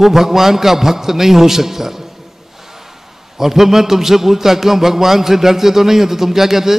वो भगवान का भक्त नहीं हो सकता। और फिर मैं तुमसे पूछता, क्यों भगवान से डरते तो नहीं हो? तो तुम क्या कहते?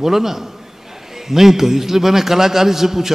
बोलो ना। नहीं तो इसलिए मैंने कलाकारी से पूछा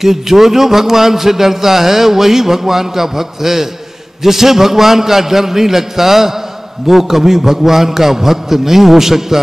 कि जो जो भगवान से डरता है, वही भगवान का भक्त है। जिसे भगवान का डर नहीं लगता वो कभी भगवान का भक्त नहीं हो सकता।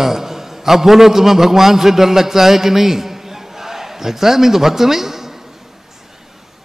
अब बोलो, तुम्हें भगवान से डर लगता है कि नहीं? लगता है, नहीं तो भक्त नहीं।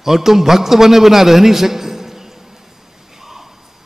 और तुम भक्त बने बिना रह नहीं सकते।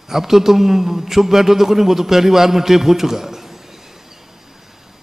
अब तो तुम चुप बैठो, देखो नहीं, वो तो पहली बार में टेप हो चुका।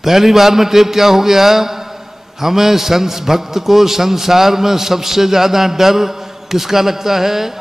पहली बार में टेप क्या हो गया? हमें संस, भक्त को संसार में सबसे ज़्यादा डर किसका लगता है?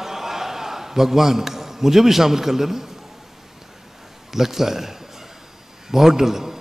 भगवान का। मुझे भी शामिल कर लेना। लगता है। बहुत डर लगता है।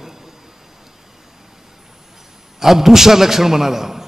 अब दूसरा लक्षण बना रहा हूँ।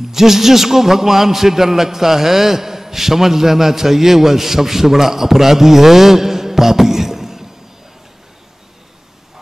जिस जिसको भगवान से डर लगता है, समझ लेना चाहिए, वह सबसे बड़ा अपराधी है, पापी है।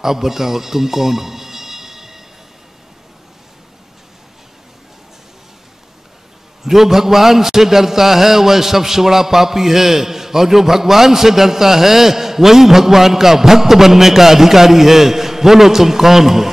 अब बताओ, तुम कौन हो? जो भगवान से डरता है, वह सबसे बड़ा पापी है। और जो भगवान से डरता है, वही भगवान का भक्त बनने का अधिकारी है। बोलो, तुम कौन हो?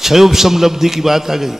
क्षयोप समलब्धि की बात आ गई।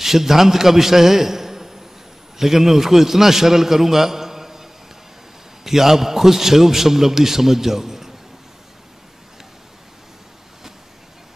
सिद्धांत का विषय है। लेकिन मैं उसको इतना सरल करूँगा कि आप खुद क्षयोप समलब्धि समझ जाओगे।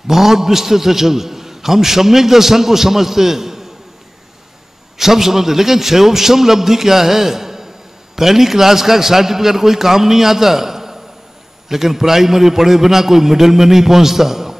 बहुत विस्तृत है हम सम्यक दर्शन को समझते हैं। सब समझते, लेकिन क्षयोपम लब्धि क्या है? पहली क्लास का सर्टिफिकेट कोई काम नहीं आता। लेकिन प्राइमरी पढ़े बिना कोई मिडिल में नहीं पहुँचता।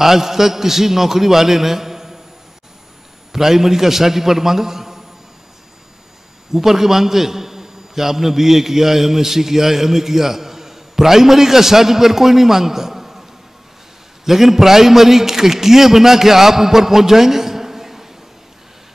आज तक किसी नौकरी वाले ने प्राइमरी का सर्टिफिकेट मांगा? ऊपर के मांगते, कि आपने बीए किया एमएससी किया एमए किया। प्राइमरी का सर्टिफिकेट कोई नहीं माँगता। लेकिन प्राइमरी किए बिना क्या आप ऊपर पहुँच जाएँगे?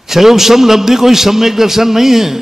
क्षयोपम लब्धि कोई सम्यक दर्शन नहीं है।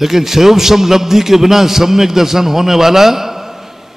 लेकिन क्षयोपम लब्धि के बिना सम्यक दर्शन होने वाला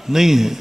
नहीं है।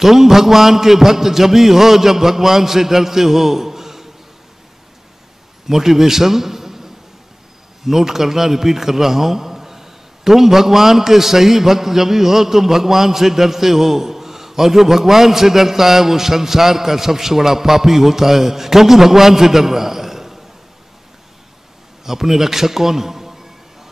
तुम भगवान के भक्त जब ही हो, जब भगवान से डरते हो मोटिवेशन नोट करना रिपीट कर रहा हूँ। तुम भगवान के सही भक्त जब ही हो, तुम भगवान से डरते हो। और जो भगवान से डरता है, वो संसार का सबसे बड़ा पापी होता है, क्योंकि भगवान से डर रहा है। अपने रक्षक कौन है?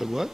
भगवान?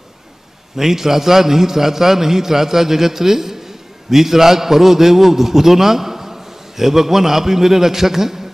नहीं त्राता नहीं त्राता नहीं त्राता जगत रे भीतराग परो देवो धूदो ना हे भगवान, आप ही मेरे रक्षक हैं।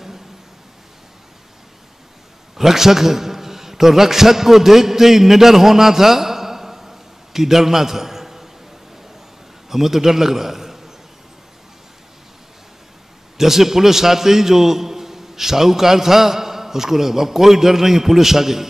रक्षक है। तो रक्षक को देखते ही निडर होना था कि डरना था। हमें तो डर लग रहा है। जैसे पुलिस आते ही जो साहूकार था, उसको लगा, अब कोई डर नहीं, पुलिस आ गई।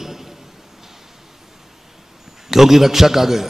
क्योंकि रक्षक आ गए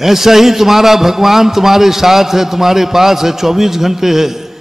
ऐसा ही तुम्हारा भगवान तुम्हारे साथ है, तुम्हारे पास है, चौबीस घंटे है।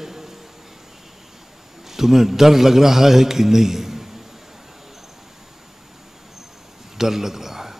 तुम्हें डर लग रहा है कि नहीं? डर लग रहा है।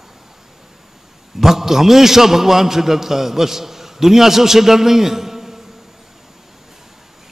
भक्त हमेशा भगवान से डरता है, बस। दुनिया से उसे डर नहीं है।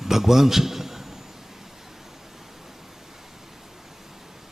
भगवान से डर।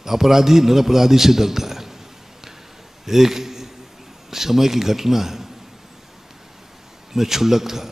अपराधी, निरपराधी से डरता है। एक समय की घटना है। मैं छुल्लक था।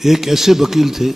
एक ऐसे वकील थे,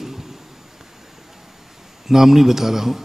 नाम नहीं बता रहा हूँ,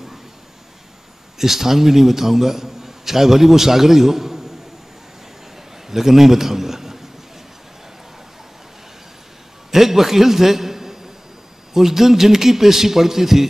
स्थान भी नहीं बताऊँगा। चाहे भली वो सागरी हो, लेकिन नहीं बताऊँगा। एक वकील थे, उस दिन जिनकी पेशी पड़ती थी,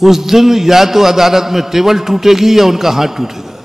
उस दिन या तो अदालत में टेबल टूटेगी या उनका हाथ टूटेगा।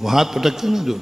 वो हाथ पटकते ना जो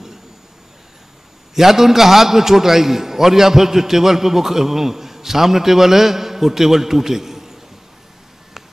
या तो उनका हाथ में चोट आएगी और या फिर जो टेबल पे वो सामने टेबल है, वो टेबल टूटेगी।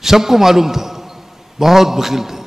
सबको मालूम था, बहुत वकील थे।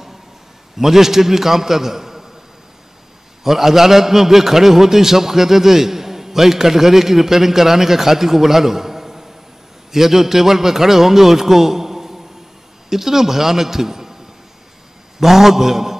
मजिस्ट्रेट भी कांपता था। और अदालत में वे खड़े होते ही सब कहते थे, भाई, कटघरे की रिपेयरिंग कराने का खाती को बुला लो। या जो टेबल पर खड़े होंगे उसको इतने भयानक थे वो। बहुत भयानक।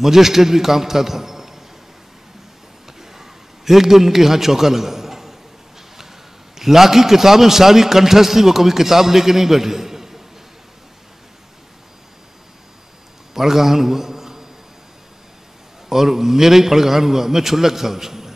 मजिस्ट्रेट भी कांपता था। एक दिन उनके यहाँ चौका लगा। लाखी किताबें, सारी कंठस्थ थी, वो कभी किताब लेके नहीं बैठे। पड़गाहन हुआ। और मेरे ही पड़गान हुआ, मैं छुल्लक था उस समय।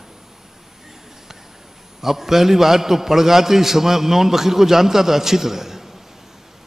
अब पहली बार तो पड़गाते ही समय, मैं उन वकील को जानता था, अच्छी तरह।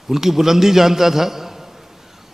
उनकी बुलंदी जानता था,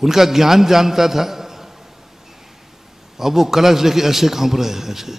उनका ज्ञान जानता था। अब वो कलश लेके ऐसे काँप रहे हैं, ऐसे।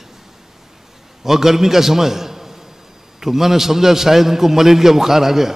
और गर्मी का समय है तो मैंने समझा शायद उनको मलेरिया बुखार आ गया।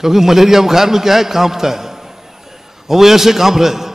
क्योंकि मलेरिया बुखार में क्या है, कांपता है। और वो ऐसे काँप रहे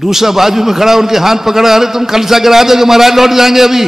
दूसरा बाजू में खड़ा, उनके हाथ पकड़ा, अरे तुम कलसा गिरा दो महाराज लौट जाएँगे अभी।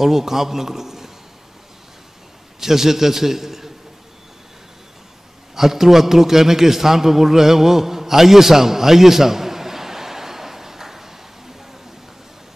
और वो काँप निकल गए। जैसे तैसे अत्रो अत्रो कहने के स्थान पर बोल रहे हैं वो, आइए साहब आइए साहब।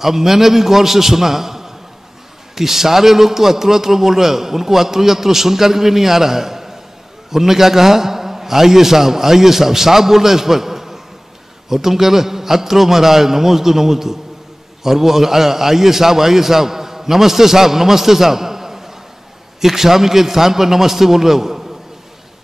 अब मैंने भी गौर से सुना कि सारे लोग तो अत्रो अत्रो बोल रहे हैं, उनको अत्रो अत्रो सुनकर भी नहीं आ रहा है। उनने क्या कहा? आइए साहब आइए साहब। साहब बोल रहे हैं इस पर और तुम कह रहे अत्रो महाराज नमोज दो नमोज दो और वो आइए साहब आइए साहब। नमस्ते साहब नमस्ते साहब। एक शामी के स्थान पर नमस्ते बोल रहे हो।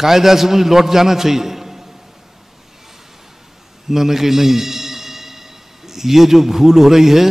कायदा से मुझे लौट जाना चाहिए। मैंने कही, नहीं, ये जो भूल हो रही है,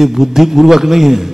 ये बुद्धिपूर्वक नहीं है।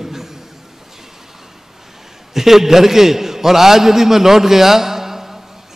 ये डर के, और आज यदि मैं लौट गया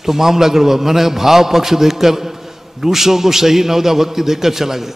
तो मामला गड़बड़। मैंने भाव पक्ष देखकर दूसरों को सही नवदा भक्ति देखकर चला गया।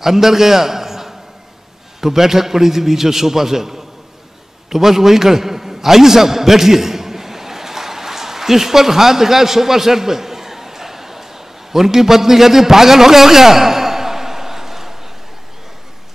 अंदर गया तो बैठक पड़ी थी बीच में सोफा सेट तो बस वहीं खड़े। आइए साहब, बैठिए। इस पर हाथ दिखाए सोफा सेट पे। उनकी पत्नी कहती, पागल हो गया हो क्या?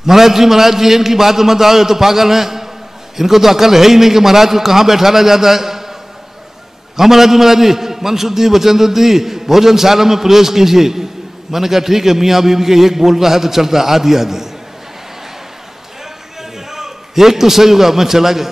महाराज जी महाराज जी, इनकी बात मत आओ तो पागल है। इनको तो अकल है ही नहीं कि महाराज को कहाँ बैठाना जाता है। महाराज जी महाराज जी मन शुद्धि वचन शुद्धि भोजन शाला में प्रवेश कीजिए। मैंने कहा, ठीक है, मियाँ बीवी के एक बोल रहा है तो चलता, आधी आधी। एक तो सही होगा, मैं चला गया।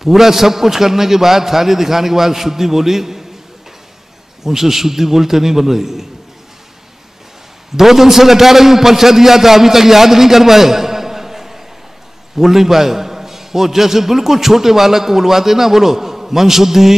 पूरा सब कुछ करने के बाद, थाली दिखाने के बाद शुद्धि बोली, उनसे शुद्धि बोलते नहीं बन रही। दो दिन से लटा रही हूँ, पर्चा दिया था, अभी तक याद नहीं कर पाए। बोल नहीं पाए। वो जैसे बिल्कुल छोटे बालक को बुलवाते ना, बोलो मन शुद्धि,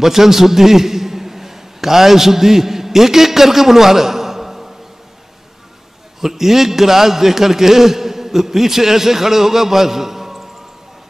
वचन शुद्धि, काय शुद्धि एक एक करके बुलवा रहे और एक ग्रास दे करके तो पीछे ऐसे खड़े हो गए, बस।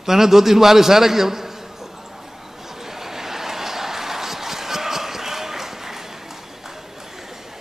मैंने दो तीन बार इशारा किया।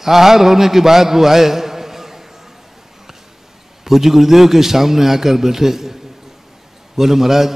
आहार होने के बाद वो आए। पूज्य गुरुदेव के सामने आकर बैठे। बोले, महाराज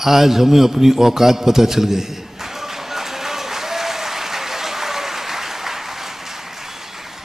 आज हमें अपनी औकात पता चल गई है।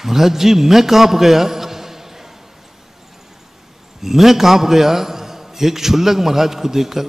महाराज जी, मैं काँप गया? मैं काँप गया? एक छुल्लक महाराज को देखकर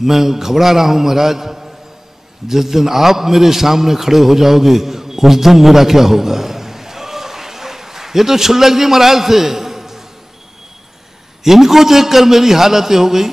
मैं घबरा रहा हूँ महाराज। जिस दिन आप मेरे सामने खड़े हो जाओगे, उस दिन मेरा क्या होगा? ये तो छुल्लक जी महाराज थे। इनको देखकर मेरी हालत हो गई।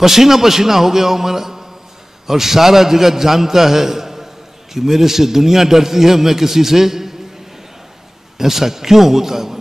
पसीना पसीना हो गया हूँ मेरा। और सारा जगत जानता है कि मेरे से दुनिया डरती है, मैं किसी से ऐसा क्यों होता है महाराज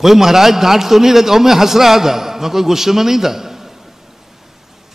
कोई महाराज डांट तो नहीं रहता, और मैं हंस रहा था, मैं कोई गुस्से में नहीं था।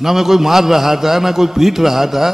ना मैं कोई मार रहा था, ना कोई पीट रहा था।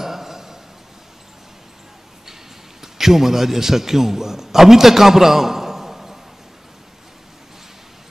क्यों महाराज, ऐसा क्यों हुआ? अभी तक काँप रहा हूँ।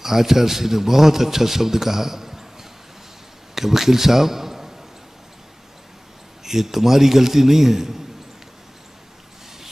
आचार्य सिंह ने बहुत अच्छा शब्द कहा कि वकील साहब, ये तुम्हारी गलती नहीं है।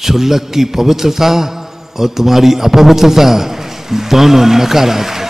छुल्लक की पवित्रता और तुम्हारी अपवित्रता दोनों नकारात्मक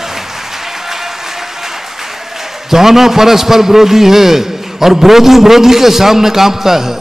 दोनों परस्पर विरोधी है और विरोधी विरोधी के सामने कांपता है।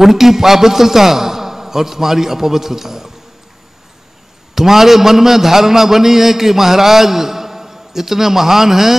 उनकी पवित्रता और तुम्हारी अपवित्रता। तुम्हारे मन में धारणा बनी है कि महाराज, इतने महान हैं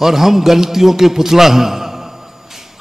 और हम गलतियों के पुतला हैं।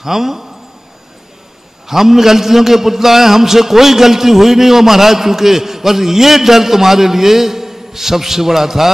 हम हम गलतियों के पुतला हैं, हमसे कोई गलती हुई नहीं वो महाराज चुके बस ये डर तुम्हारे लिए सबसे बड़ा था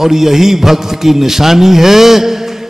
और यही भक्त की निशानी है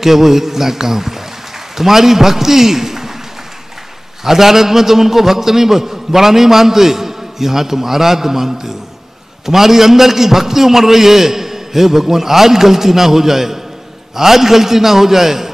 कि वो इतना काम तुम्हारी भक्ति अदालत में तुम उनको भक्त नहीं, बड़ा नहीं मानते, यहाँ तुम आराध्य मानते हो। तुम्हारी अंदर की भक्ति उमड़ रही है। हे भगवान, आज गलती ना हो जाए। आज गलती ना हो जाए।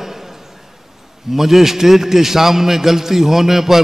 मजिस्ट्रेट के सामने गलती होने पर,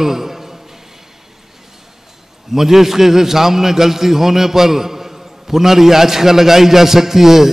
मजिस्ट्रेट के सामने गलती होने पर पुनर्याचिका लगाई जा सकती है।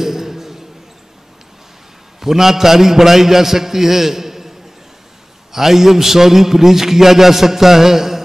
पुनः तारीख बढ़ाई जा सकती है। आई एम सॉरी प्लीज़ किया जा सकता है।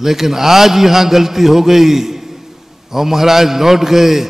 लेकिन आज यहाँ गलती हो गई। और महाराज लौट गए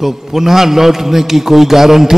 तो पुनः लौटने की कोई गारंटी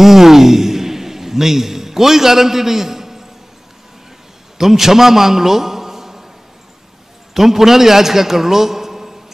नहीं है। कोई गारंटी नहीं है। तुम क्षमा मांग लो, तुम पुनर्याचिका कर लो।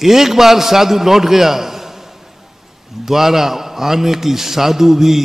एक बार साधु लौट गया, द्वारा आने की साधु भी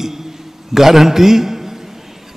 गारंटी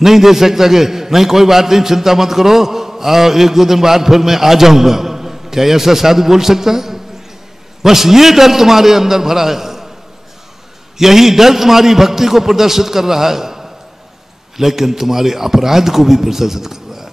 नहीं दे सकता कि, नहीं, कोई बात नहीं, चिंता मत करो एक दो दिन बाद फिर मैं आ जाऊँगा। क्या ऐसा साधु बोल सकता है? बस ये डर तुम्हारे अंदर भरा है। यही डर तुम्हारी भक्ति को प्रदर्शित कर रहा है। लेकिन तुम्हारे अपराध को भी प्रदर्शित कर रहा है।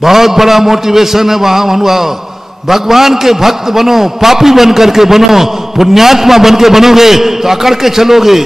बहुत बड़ा मोटिवेशन है वहाँ अनुभाव भगवान के भक्त बनो, पापी बन करके बनो, पुण्यात्मा बन के बनोगे तो अकड़ के चलोगे।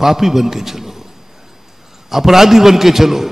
पापी बन के चलो, अपराधी बन के चलो,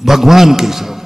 भगवान के सामने।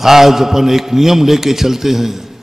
आज अपन एक नियम लेके चलते हैं।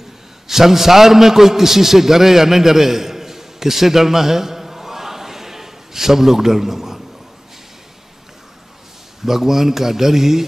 संसार में कोई किसी से डरे या नहीं डरे, किससे डरना है? सब लोग डरना मान। भगवान का डर ही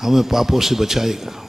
हमें पापों से बचाएगा।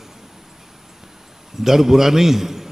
डर बुरा नहीं है।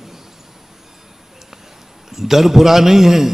डर बुरा नहीं है,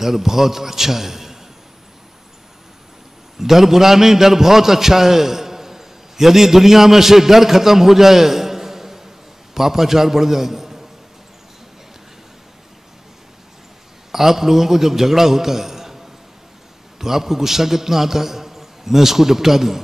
डर बहुत अच्छा है। डर बुरा नहीं, डर बहुत अच्छा है। यदि दुनिया में से डर खत्म हो जाए, पापाचार बढ़ जाएँगे। आप लोगों को जब झगड़ा होता है तो आपको गुस्सा कितना आता है? मैं इसको निपटा दूँ।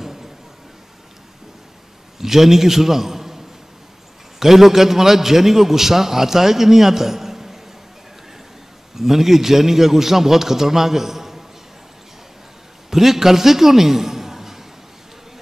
जैनी की सुना कई लोग कहते महाराज, जैनी को गुस्सा आता है कि नहीं आता है? मैंने कहा, जैनी का गुस्सा बहुत खतरनाक है। फिर ये करते क्यों नहीं है?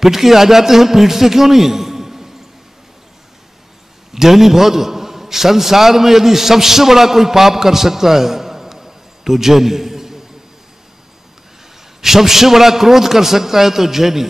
पिट के आ जाते हैं पीटते क्यों नहीं है? जैनी बहुत संसार में यदि सबसे बड़ा कोई पाप कर सकता है तो जैनी सबसे बड़ा क्रोध कर सकता है तो जैनी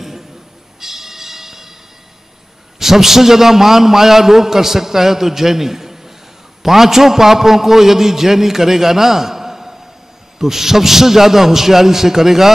सबसे ज़्यादा मान, माया, लोभ कर सकता है तो जैनी पाँचों पापों को यदि जैनी करेगा ना तो सबसे ज़्यादा होशियारी से करेगा,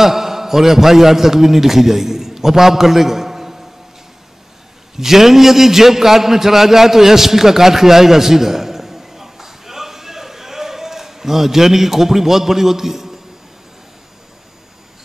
और एफआईआर तक भी नहीं लिखी जाएगी। और पाप कर लेगा जैन यदि जेब काट में चला जाए तो एसपी का काट के आएगा सीधा। हाँ जैन की खोपड़ी बहुत बड़ी होती है।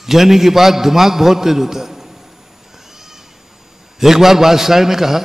जैनी के पास दिमाग बहुत तेज होता है। एक बार बादशाह ने कहा,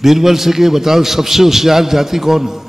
बीरबल से कि बताओ सबसे होशियार जाति कौन है?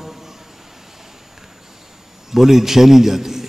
बोले जैनी जाति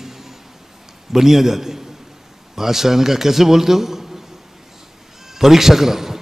बनिया जाति बादशाह ने कहा, कैसे बोलते हो? परीक्षा कराओ।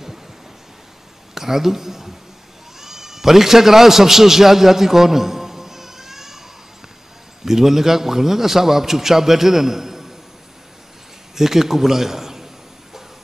करा दू? परीक्षा कराओ, सबसे होशियार जाति कौन है? बीरबल ने कहा पकड़ने का साहब, आप चुपचाप बैठे रहना। एक एक को बुलाया।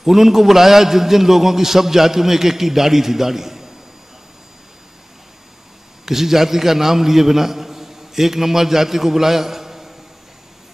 उन्होंने को बुलाया, जिन जिन लोगों की सब जातियों में एक एक की दाढ़ी थी, दाढ़ी। किसी जाति का नाम लिए बिना एक नंबर जाति को बुलाया।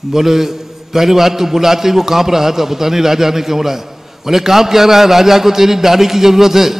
बोले पहली बार तो बुलाते ही वो काँप रहा था, पता नहीं राजा ने क्यों बुलाया। बोले, काँप क्या रहा है? राजा को तेरी दाढ़ी की ज़रूरत है।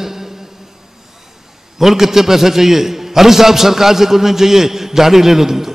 बोल, कितने पैसे चाहिए? अरे साहब सरकार से कुछ नहीं चाहिए। दाढ़ी ले लो तुम तो।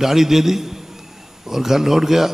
दाढ़ी दे दी और घर लौट गया।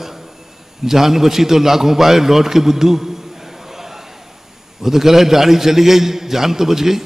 जान बची तो लाखों पाए, लौट के बुद्धू। वो तो कह रहा है, दाढ़ी चली गई, जान तो बच गई।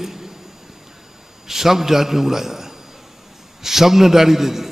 सब जाट में बुलाया। सबने दाढ़ी दे दी।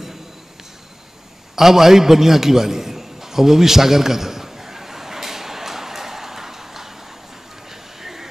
अब आई बनिया की बारी और वो भी सागर का था।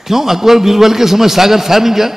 क्यों? अकबर बीरबल के समय सागर था नहीं क्या?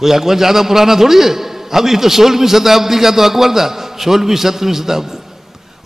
कोई अकबर ज़्यादा पुराना थोड़ी है? अभी तो सोलहवीं शताब्दी का तो अकबर था। सोलहवीं, सत्रहवीं शताब्दी।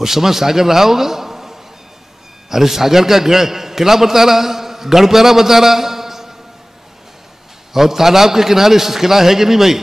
और समय सागर रहा होगा। अरे सागर का किला बता रहा है, गढ़पेरा बता रहा है। और तालाब के किनारे किला है कि नहीं भाई?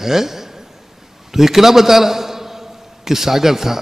है? तो एक किला बता रहा कि सागर था।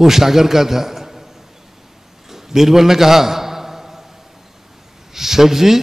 वो सागर का था। बीरबल ने कहा, सेठ जी,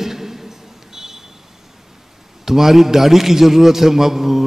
तुम्हारी दाढ़ी की ज़रूरत है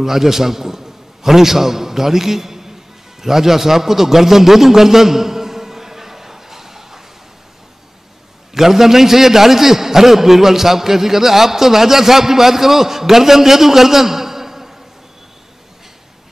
राजा साहब को। हरे साहब, दाढ़ी की? राजा साहब को तो गर्दन दे दूँ, गर्दन। गर्दन नहीं चाहिए, दाढ़ी चाहिए। अरे बीरबल साहब कैसे कहते आप तो राजा साहब की बात करो, गर्दन दे दूँ, गर्दन।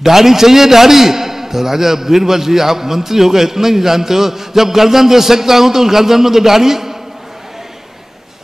दाढ़ी चाहिए, दाढ़ी। तो राजा बीरबल जी, आप मंत्री हो गए, इतना ही जानते हो। जब गर्दन दे सकता हूँ तो उस गर्दन में तो दाढ़ी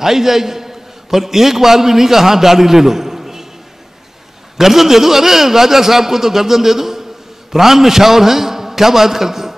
आई जाएगी। पर एक बार भी नहीं कहा हाँ ले लो। गर्दन दे दो। अरे, राजा साहब को तो गर्दन दे दो। प्राण निशावर है, क्या बात करते हो?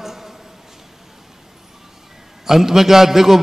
अंत में कहा, देखो,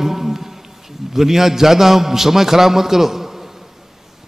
दुनिया ज़्यादा समय खराब मत करो।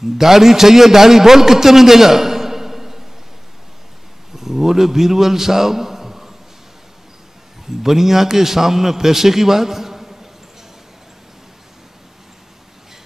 दाढ़ी चाहिए, दाढ़ी बोल कितने में देगा? बोले, बीरबल साहब, बनिया के सामने पैसे की बात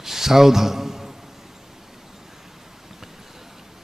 सावधान।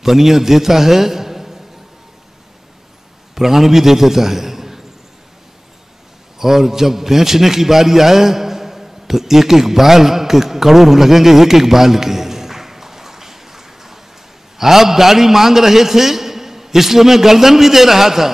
बनिया देता है, प्राण भी दे देता है। और जब बेचने की बारी आए तो एक एक बाल के करोड़ लगेंगे एक एक बाल के। आप दाढ़ी मांग रहे थे इसलिए मैं गर्दन भी दे रहा था।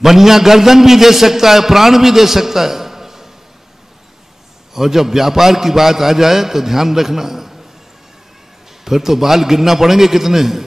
बनिया गर्दन भी दे सकता है, प्राण भी दे सकता है। और जब व्यापार की बात आ जाए तो ध्यान रखना, फिर तो बाल गिनना पड़ेंगे कितने। हैं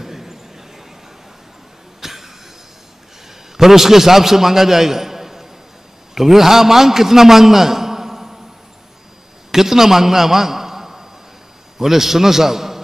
पर उसके हिसाब से मांगा जाएगा। तो बोले हाँ मांग कितना मांगना है? कितना मांगना है मांग? बोले, सुनो साहब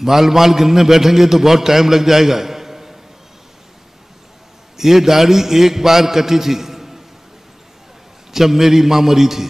बाल माल गिनने बैठेंगे तो बहुत टाइम लग जाएगा। ये दाढ़ी एक बार कटी थी, जब मेरी माँ मरी थी।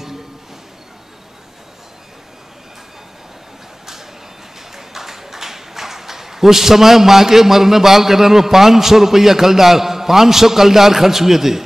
उस समय माँ के मरने बाल कटाने में पाँच सौ रुपया कलडार पाँच सौ कलडार खर्च हुए थे।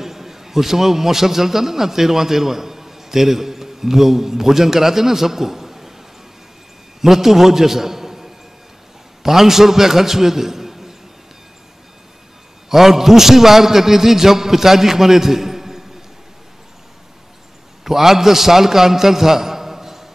उस समय मौसम चलता ना ना तेरवा तेरवा, तेरे भोजन कराते ना सबको। मृत्यु भोज जैसा। पाँच सौ रुपया खर्च हुए थे। और दूसरी बार कटी थी जब पिताजी मरे थे। तो आठ दस साल का अंतर था।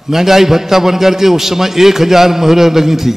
महँगाई भत्ता बनकर के उस समय एक हज़ार मोहरें लगी थी।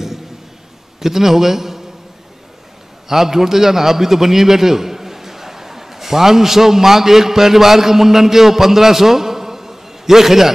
कितने हो गए? आप जोड़ते जाना, आप भी तो बनिए बैठे हो। पाँच सौ माँ के एक परिवार के मुंडन के, वो पंद्रह सौ, एक हज़ार।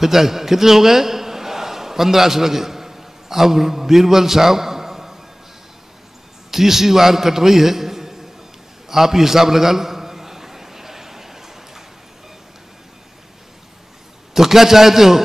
पिता कितने हो गए? पंद्रह सौ लगे। अब बीरबल साहब तीसरी बार कट रही है, आप ही हिसाब लगा लो। तो क्या चाहते हो?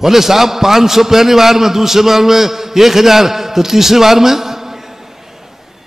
बोले, साहब, पाँच सौ पहली बार में, दूसरे बार में एक हज़ार तो तीसरी बार में?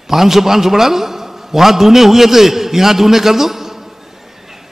पाँच सौ पाँच सौ बढ़ा लो वहाँ दूने हुए थे, यहाँ दूने कर दो।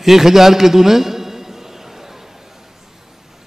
एक हज़ार के दूने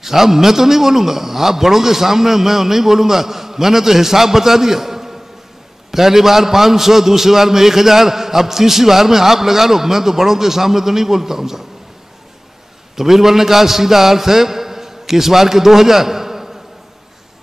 साहब, मैं तो नहीं बोलूँगा। आप बड़ों के सामने मैं नहीं बोलूँगा। मैंने तो हिसाब बता दिया। पहली बार 500 दूसरी बार में 1000 अब तीसरी बार में आप लगा लो। मैं तो बड़ों के सामने तो नहीं बोलता हूँ, साहब। तो बीरबल ने कहा, सीधा अर्थ है कि इस बार के 2000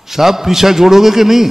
साहब, पीछा जोड़ोगे कि नहीं?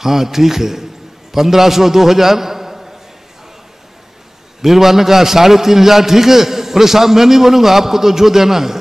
हाँ ठीक है। पंद्रह सौ, दो हज़ार। बीरबल ने कहा, साढ़े तीन हज़ार ठीक है। बोले, साहब, मैं नहीं बोलूँगा, आपको तो जो देना है।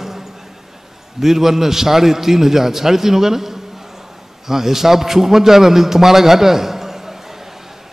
बीरबल ने साढ़े तीन हज़ार, साढ़े तीन हो गया ना? हाँ हिसाब छूक मत जाना, नहीं तुम्हारा घाटा है।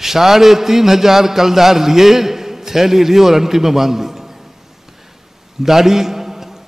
साढ़े तीन हज़ार कलदार लिए, थैली ली और अंटी में बाँध ली। दाढ़ी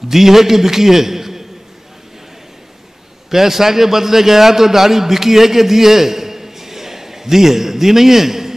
दी है कि बिकी है? पैसा के बदले गया तो दाढ़ी बिकी है कि दी है? दी है। दी नहीं है।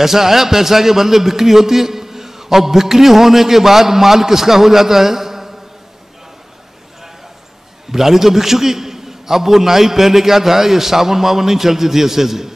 पैसा आया, पैसा के बदले बिक्री होती है। और बिक्री होने के बाद माल किसका हो जाता है? दाढ़ी तो बिक चुकी। अब वो नाई पहले क्या था, ये साबुन मावन नहीं चलती थी ऐसे से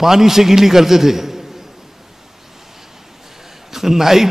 पानी से गीली करते थे। नाई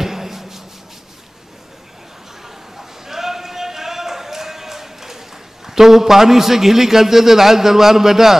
तो वो पानी से गीली करते थे, राज दरबार में बैठा।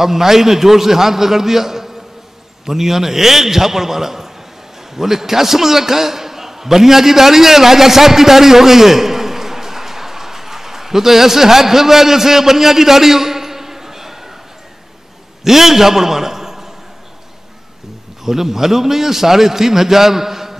अब नाई ने ज़ोर से हाथ रगड़ दिया। बनिया ने एक झापड़ मारा। बोले क्या समझ रखा है? बनिया की दाढ़ी है राजा साहब की दाढ़ी हो गई है। तो, तो ऐसे हाथ फिर रहा है जैसे बनिया की दाढ़ी हो। एक झापड़ मारा। बोले मालूम नहीं है साढ़े तीन हज़ार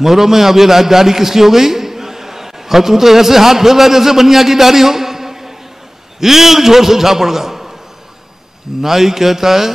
मोहरों में अब ये दाढ़ी किसकी हो गई? और तू तो ऐसे हाथ फिर रहा है जैसे बनिया की दाढ़ी हो। एक ज़ोर से झापड़ गया नाई कहता है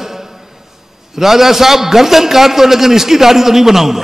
राजा साहब गर्दन काट दो, लेकिन इसकी दाढ़ी तो नहीं बनाऊँगा।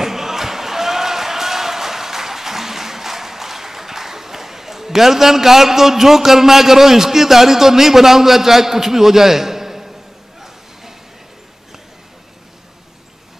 गर्दन काट दो, जो करना करो, इसकी दाढ़ी तो नहीं बनाऊँगा, चाहे कुछ भी हो जाए।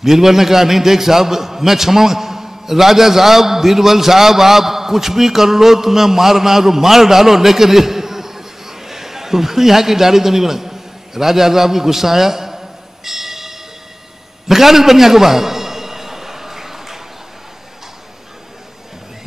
बीरबल ने कहा, नहीं, देख साहब, मैं क्षमा, राजा साहब, बीरबल साहब, आप कुछ भी कर लो, तुम्हें मारना तो मार डालो, लेकिन यहाँ की दाढ़ी तो नहीं बना राजा साहब की गुस्सा आया। को बाहर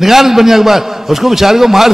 निकाल बनिया को बाहर उसको बेचारे को मार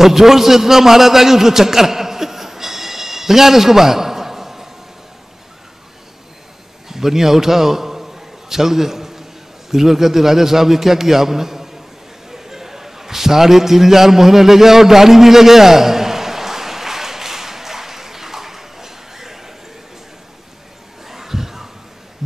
और ज़ोर से इतना मारा था कि उसको चक्कर निकाल इसको बाहर बनिया उठा हो चल गए फिर कहते राजा साहब ये क्या किया आपने साढ़े तीन हज़ार मोहने ले गया और दाढ़ी भी ले गया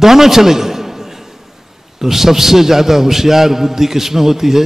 दोनों चले गए। तो सबसे ज़्यादा होशियार बुद्धि किसमें होती है?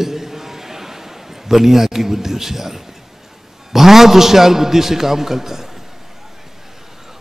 बनिया की बुद्धि होशियार होती बहुत होशियार बुद्धि से काम करता है।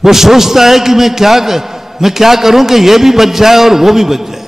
वो सोचता है कि मैं क्या कर, मैं क्या करूँ कि ये भी बच जाए और वो भी बच जाए।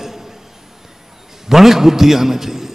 बणिक बुद्धि आना चाहिए।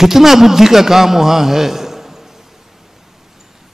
कितना बुद्धि का काम वहाँ है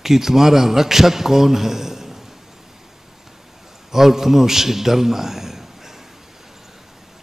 कि तुम्हारा रक्षक कौन है? और तुम्हें उससे डरना है।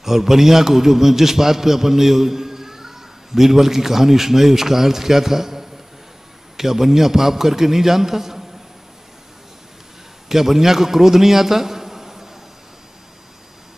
और बनिया को जो मैं जिस बात पे अपन ने बीरबल की कहानी सुनाई, उसका अर्थ क्या था? क्या बनिया पाप करके नहीं जानता? क्या बनिया को क्रोध नहीं आता?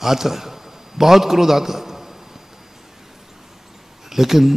आता, बहुत क्रोध आता। लेकिन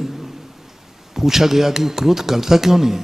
पूछा गया कि क्रोध करता क्यों नहीं?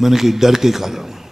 मैंने कही, डर के कारण।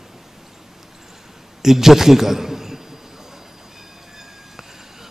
इज़्ज़त के कारण।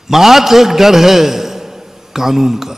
मात्र एक डर है कानून का,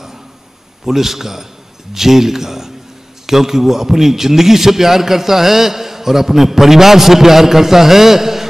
पुलिस का, जेल का, क्योंकि वो अपनी ज़िंदगी से प्यार करता है और अपने परिवार से प्यार करता है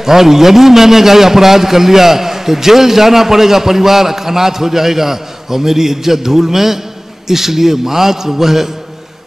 और यदि मैंने कोई अपराध कर लिया तो जेल जाना पड़ेगा, परिवार अनाथ हो जाएगा और मेरी इज़्ज़त धूल में। इसलिए मात्र वह,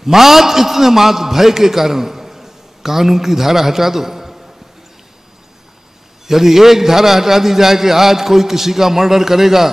मात्र इतने मात्र भय के कारण कानून की धारा हटा दो। यदि एक धारा हटा दी जाए कि आज कोई किसी का मर्डर करेगा,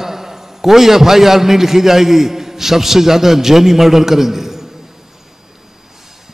कोई एफआईआर नहीं लिखी जाएगी, सबसे ज़्यादा जैनी मर्डर करेंगे।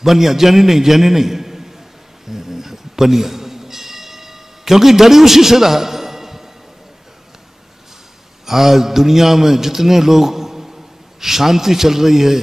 बनिया, जैनी नहीं जैनी नहीं बनिया। क्योंकि डरी उसी से रहा आज दुनिया में जितने लोग शांति चल रही है,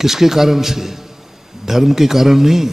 किसके कारण से? धर्म के कारण नहीं,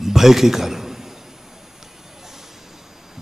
भय के कारण।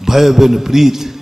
भय बिन प्रीत।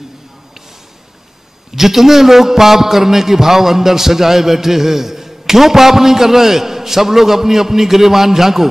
जितने लोग पाप करने की भाव अंदर सजाए बैठे हैं, क्यों पाप नहीं कर रहे? सब लोग अपनी अपनी गिरेवान झांको।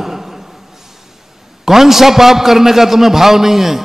कौन सा पाप करने का तुम्हें भाव नहीं है?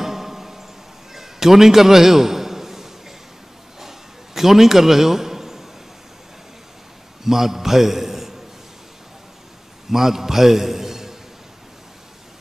क्यों नहीं कर रहे हो? क्यों नहीं कर रहे हो? मात भय। मात भय।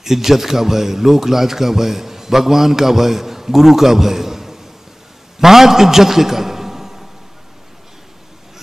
इज़्ज़त का भय लोक लाज का भय। भगवान का भय, गुरु का भय मात इज़्ज़त के कारण।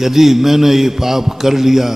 यदि मैंने ये पाप कर लिया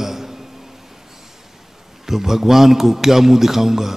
तो भगवान को क्या मुँह दिखाऊँगा?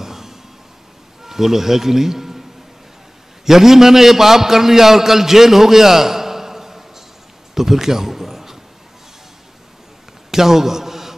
बोलो, है कि नहीं? यदि मैंने ये पाप कर लिया और कल जेल हो गया तो फिर क्या होगा? क्या होगा?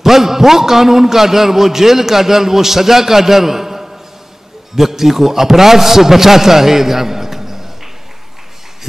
बस वो कानून का डर, वो जेल का डर, वो सजा का डर व्यक्ति को अपराध से बचाता है, ध्यान रखना।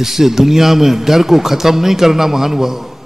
इससे दुनिया में डर को खत्म नहीं करना महानुभाव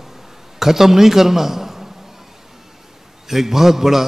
खत्म नहीं करना। एक बहुत बड़ा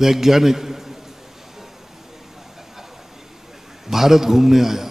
वैज्ञानिक भारत घूमने आया।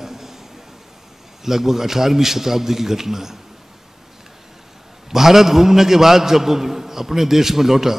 लगभग अठारहवीं शताब्दी की घटना है। भारत घूमने के बाद जब वो अपने देश में लौटा,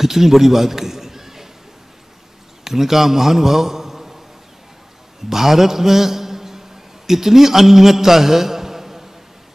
कितनी बड़ी बात कही। उन्होंने कहा महानुभाव। भारत में इतनी अनियमितता है,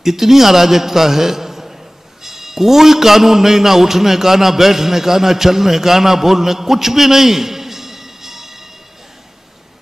इतनी अराजकता है, कोई कानून नहीं, ना उठने का, ना बैठने का, ना चलने का, ना बोलने, कुछ भी नहीं।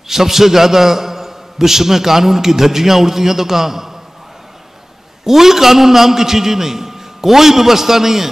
सबसे ज़्यादा विश्व में कानून की धज्जियाँ उड़ती हैं तो कहा? कोई कानून नाम की चीज़ ही नहीं, कोई व्यवस्था नहीं है।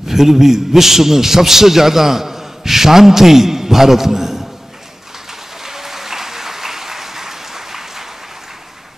फिर भी विश्व में सबसे ज़्यादा शांति भारत में।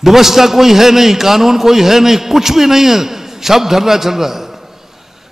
व्यवस्था कोई है नहीं, कानून कोई है नहीं, कुछ भी नहीं है, सब धरना चल रहा है।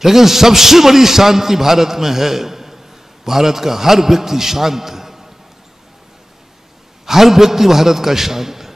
लेकिन सबसे बड़ी शांति भारत में है, भारत का हर व्यक्ति शांत है। हर व्यक्ति भारत का शांत है।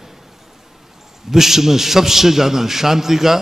विश्व में सबसे ज़्यादा शांति का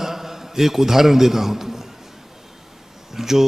एक उदाहरण देता हूँ तुम्हें जो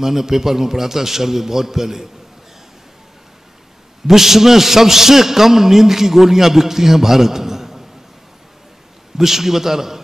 मैंने पेपर में पढ़ा था सर्वे बहुत पहले विश्व में सबसे कम नींद की गोलियाँ बिकती हैं भारत में। विश्व की बता रहा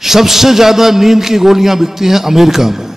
सबसे ज़्यादा नींद की गोलियाँ बिकती हैं अमेरिका में।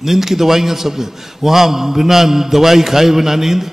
नींद की दवाइयाँ सब वहाँ बिना दवाई खाए, बिना नींद।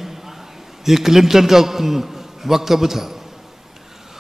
ये क्लिंटन का वक्तव्य था।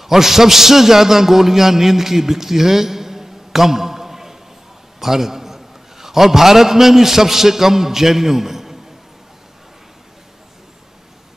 और सबसे ज़्यादा गोलियाँ नींद की बिकती है कम, भारत और भारत में भी सबसे कम जैनियों में।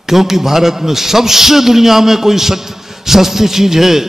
क्योंकि भारत में सबसे दुनिया में कोई सस्ती चीज़ है।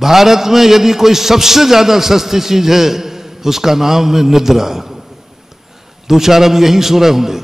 भारत में यदि कोई सबसे ज़्यादा सस्ती चीज़ है तो उसका नाम है निद्रा। दो चार अब यहीं सो रहे होंगे।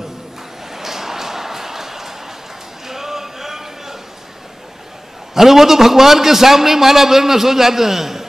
अरे वो तो भगवान के सामने ही माला फेरना सो जाते हैं।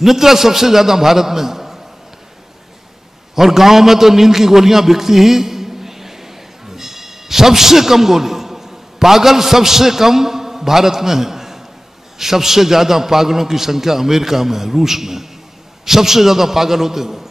निद्रा सबसे ज़्यादा भारत में। और गाँव में तो नींद की गोलियाँ बिकती ही सबसे कम गोली। पागल सबसे कम भारत में है। सबसे ज़्यादा पागलों की संख्या अमेरिका में है, रूस में सबसे ज़्यादा पागल होते हो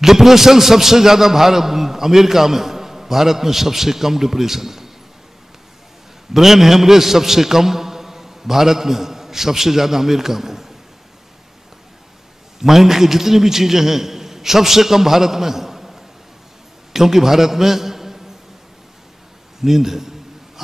डिप्रेशन सबसे ज़्यादा भारत, अमेरिका में भारत में सबसे कम डिप्रेशन है। ब्रेन हेमरेज सबसे कम भारत में सबसे ज़्यादा अमेरिका में माइंड की जितनी भी चीज़ें हैं, सबसे कम भारत में है। क्योंकि भारत में नींद है।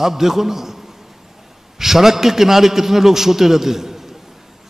आप देखो ना, सड़क के किनारे कितने लोग सोते रहते हैं,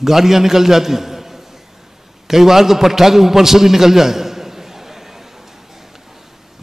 गाड़ियाँ निकल जाती हैं। कई बार तो पट्टा के ऊपर से भी निकल जाए।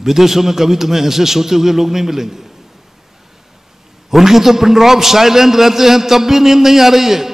विदेशों में कभी तुम्हें ऐसे सोते हुए लोग नहीं मिलेंगे। उनकी तो पिंड्रॉप साइलेंट रहते हैं, तब भी नींद नहीं आ रही है।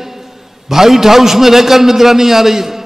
व्हाइट हाउस में रहकर निद्रा नहीं आ रही है।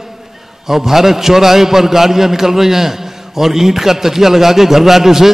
और भारत चौराहे पर गाड़ियाँ निकल रही हैं और ईंट का तकिया लगा के घर राटे से।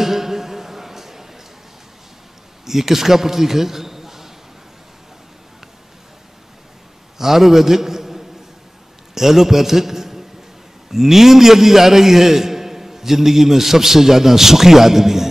ये किसका प्रतीक है? आयुर्वेदिक, एलोपैथिक, नींद यदि आ रही है, ज़िंदगी में सबसे ज़्यादा सुखी आदमी है।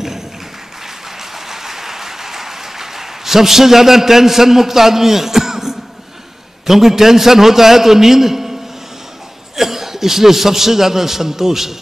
सबसे ज़्यादा टेंशन मुक्त आदमी है। क्योंकि टेंशन होता है तो नींद इसलिए सबसे ज़्यादा संतोष है।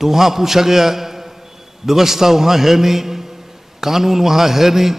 तो वहाँ पूछा गया, व्यवस्था वहाँ है नहीं, कानून वहाँ है नहीं।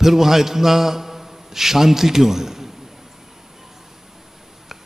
फिर वहाँ इतना शांति क्यों है?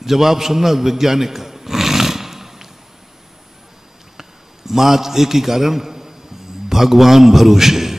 जवाब सुनना वैज्ञानिक का। मात एक ही कारण, भगवान भरोसे।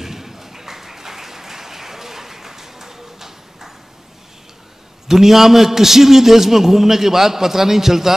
दुनिया में किसी भी देश में घूमने के बाद पता नहीं चलता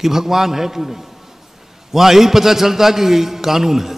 कि भगवान है कि नहीं। वहाँ यही पता चलता कि कानून है,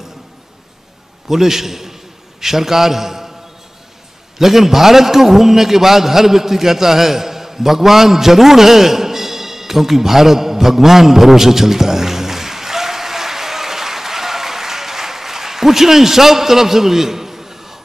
पुलिस है, सरकार है। लेकिन भारत को घूमने के बाद हर व्यक्ति कहता है, भगवान ज़रूर है, क्योंकि भारत भगवान भरोसे चलता है। कुछ नहीं, सब तरफ़ से बोलिए।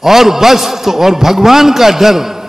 और बस तो और भगवान का डर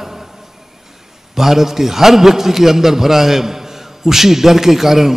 भारत के हर व्यक्ति के अंदर भरा है, उसी डर के कारण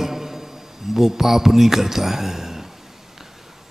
वो पाप नहीं करता है।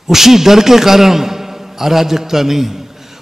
उसी डर के कारण अराजकता नहीं,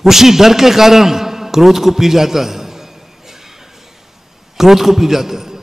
उसी डर के कारण क्रोध को पी जाता है। क्रोध को पी जाता है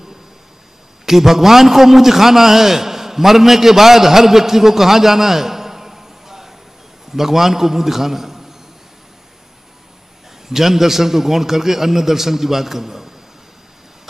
कि भगवान को मुँह दिखाना है, मरने के बाद हर व्यक्ति को कहा जाना है? भगवान को मुँह दिखाना है। जन दर्शन को गौण करके अन्य दर्शन की बात कर रहा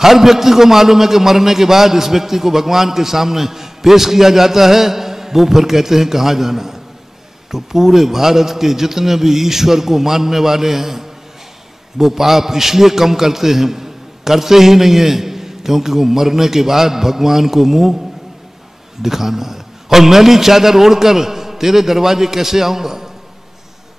हर व्यक्ति को मालूम है कि मरने के बाद इस व्यक्ति को भगवान के सामने पेश किया जाता है। वो फिर कहते हैं, कहाँ जाना तो पूरे भारत के जितने भी ईश्वर को मानने वाले हैं, वो पाप इसलिए कम करते हैं, करते ही नहीं है, क्योंकि वो मरने के बाद भगवान को मुँह दिखाना है। और मैली चादर ओढ़कर तेरे दरवाजे कैसे आऊँगा?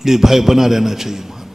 ये भय बना रहना चाहिए मानो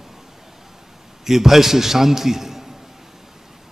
ये भय से शांति है।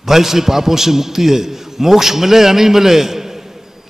भय से पापों से मुक्ति है। मोक्ष मिले या नहीं मिले,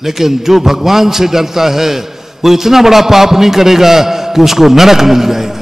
लेकिन जो भगवान से डरता है, वो इतना बड़ा पाप नहीं करेगा कि उसको नरक मिल जाएगा।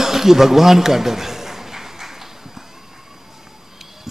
ये भगवान का डर है।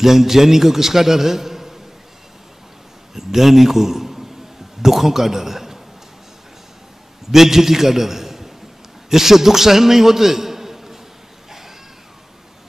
लेकिन जैनी को किसका डर है? जैनी को दुखों का डर है। बेज्जती का डर है। इससे दुख सहन नहीं होते।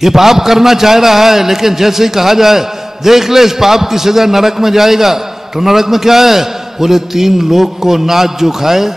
ये पाप करना चाह रहा है, लेकिन जैसे ही कहा जाए, देख ले इस पाप की सजा नरक में जाएगा। तो नरक में क्या है? बोले, तीन लोग को नाच जो खाए,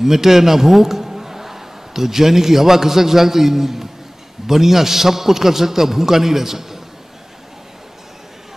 मिटे ना भूख तो जैनी की हवा खिसक सकती बनिया सब कुछ कर सकता, भूखा नहीं रह सकता।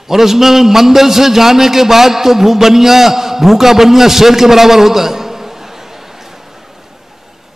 और उसमें मंदिर से जाने के बाद तो भू बनिया, भूखा बनिया शेर के बराबर होता है।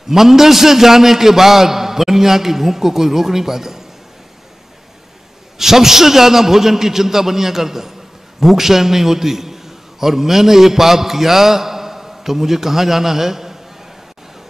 मंदिर से जाने के बाद बनिया की भूख को कोई रोक नहीं पाता। सबसे ज़्यादा भोजन की चिंता बनिया करता भूख सहन नहीं होती। और मैंने ये पाप किया तो मुझे कहाँ जाना है?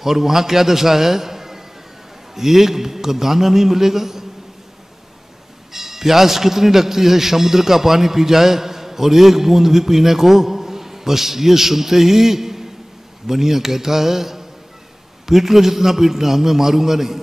और वहाँ क्या दशा है? एक दाना नहीं मिलेगा। प्यास कितनी लगती है, समुद्र का पानी पी जाए और एक बूंद भी पीने को, बस ये सुनते ही बनिया कहता है, पीट लो जितना पीटना, हमें मारूँगा नहीं।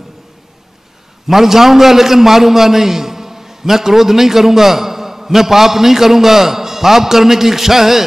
मर जाऊँगा, लेकिन मारूँगा नहीं। मैं क्रोध नहीं करूँगा, मैं पाप नहीं करूँगा। पाप करने की इच्छा है,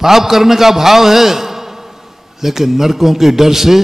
पाप करने का भाव है, लेकिन नरकों के डर से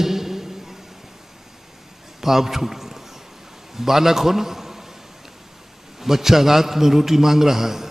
पाप छूट गया। बालक हो ना, बच्चा रात में रोटी मांग रहा है।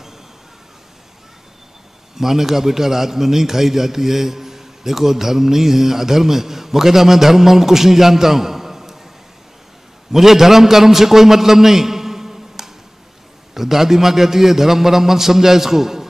माने का बेटा रात में नहीं खाई जाती है, देखो धर्म नहीं है, अधर्म है। वो कहता मैं धर्म वर्म कुछ नहीं जानता हूँ। मुझे धर्म, कर्म से कोई मतलब नहीं। तो दादी माँ कहती है, धर्म वरम मत समझा इसको।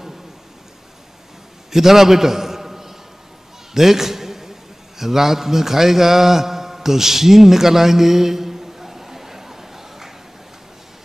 इधर आ बेटा। देख, रात में खाएगा तो सींग निकल आएँगे।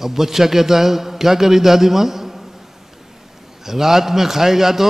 अब बच्चा कहता है, क्या करी दादी माँ? रात में खाएगा तो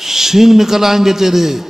सींग निकल आएँगे तेरे।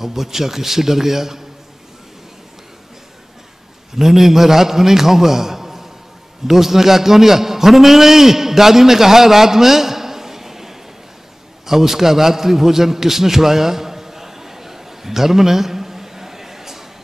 अब बच्चा किससे डर गया? नहीं नहीं, मैं रात में नहीं खाऊँगा। दोस्त ने कहा, क्यों नहीं कहा? नहीं नहीं नहीं। दादी ने कहा, रात में। अब उसका रात्रि भोजन किसने छुड़ाया? धर्म ने।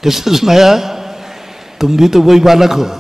किसने सुनाया? तुम भी तो वही बालक हो।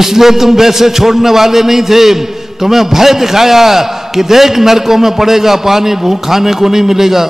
इसलिए तुम वैसे छोड़ने वाले नहीं थे। तुम्हें भय दिखाया कि देख नरकों में पड़ेगा, पानी भूख खाने को नहीं मिलेगा।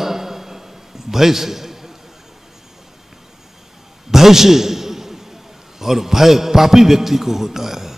भय से। भय से। और भय पापी व्यक्ति को होता है।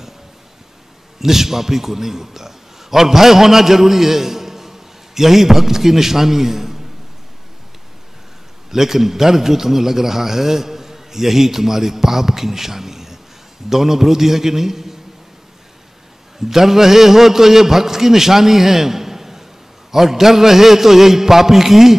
निष्पापी को नहीं होता। और भय होना ज़रूरी है। यही भक्त की निशानी है। लेकिन डर जो तुम्हें लग रहा है, यही तुम्हारे पाप की निशानी है। दोनों विरोधी है कि नहीं? डर रहे हो तो ये भक्त की निशानी है। और डर रहे तो यही पापी की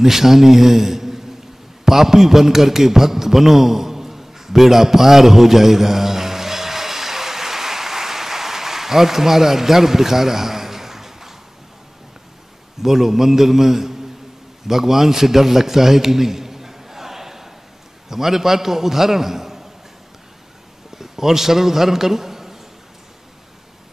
निशानी है। पापी बन करके भक्त बनो। बेड़ा पार हो जाएगा। और तुम्हारा डर दिखा रहा है। बोलो, मंदिर में भगवान से डर लगता है कि नहीं? हमारे पास तो उदाहरण है। और सरल उदाहरण करूँ?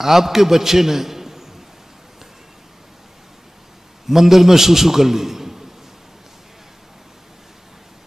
आपके बच्चे ने मंदिर में सुसु कर ली।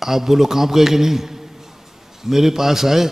आप बोलो, काँप गए कि नहीं? मेरे पास आए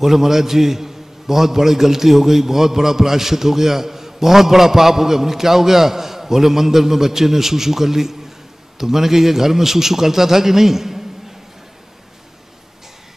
बोले महाराज जी, बहुत बड़ी गलती हो गई, बहुत बड़ा प्रायश्चित हो गया, बहुत बड़ा पाप हो गया। मैंने क्या हो गया? बोले, मंदिर में बच्चे ने सुसु कर ली। तो मैंने कहा, ये घर में सुसु करता था कि नहीं?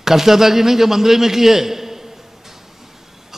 करता था कि नहीं कि मंदिर में किए?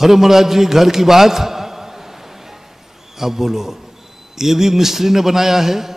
अरे महाराज जी, घर की बात। अब बोलो, ये भी मिस्त्री ने बनाया है?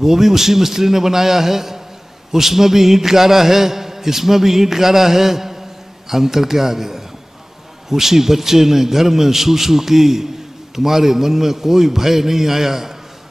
वो भी उसी मिस्त्री ने बनाया है? उसमें भी ईंट गारा है? इसमें भी ईंट गारा है। अंतर क्या आ गया? उसी बच्चे ने घर में सूसू की। तुम्हारे मन में कोई भय नहीं आया,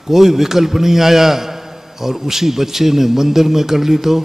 कोई विकल्प नहीं आया, और उसी बच्चे ने मंदिर में कर ली तो?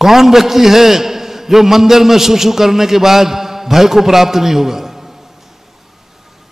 कौन व्यक्ति है जो मंदिर में सुसु करने के बाद भय को प्राप्त नहीं होगा?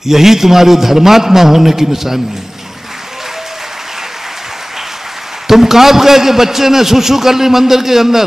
यही तुम्हारे धर्मात्मा होने की निशानी है। तुम काँप गए कि बच्चे ने सुसु कर ली मंदिर के अंदर।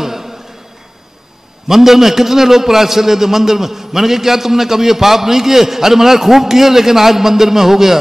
मंदिर में कितने लोग प्रार्थना लेते मंदिर में। मैंने कहा, क्या तुमने कभी ये पाप नहीं किए? अरे, महाराज, खूब किए, लेकिन आज मंदिर में हो गया।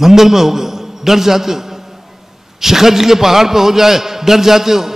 मंदिर में हो गया। डर जाते हो। शिखर जी के पहाड़ पे हो जाए, डर जाते हो।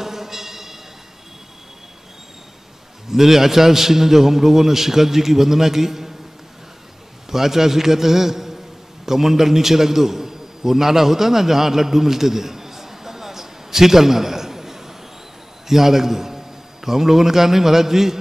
मेरे आचार्य सिंह ने जब हम लोगों ने शिखर जी की वंदना की तो आचार्य सिंह कहते हैं, कमंडल नीचे रख दो। वो नाला होता ना जहाँ लड्डू मिलते थे? शीतल नाला। यहाँ रख दो। तो हम लोगों ने कहा, नहीं महाराज जी,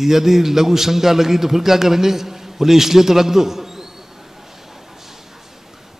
यदि लघु शंका लगी तो फिर क्या करेंगे? बोले, इसलिए तो रख दो।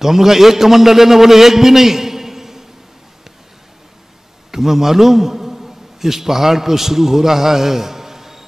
तो हमने कहा, एक कमंडल लेना। बोले, एक भी नहीं। तुम्हें मालूम, इस पहाड़ पर शुरू हो रहा है।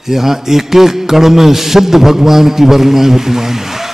यहाँ एक एक कण में सिद्ध भगवान की वर्णाएँ विद्यमान है।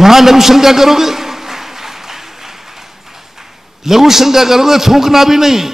वहाँ लघु शंका करोगे? लघु शंका करोगे, थूकना भी नहीं।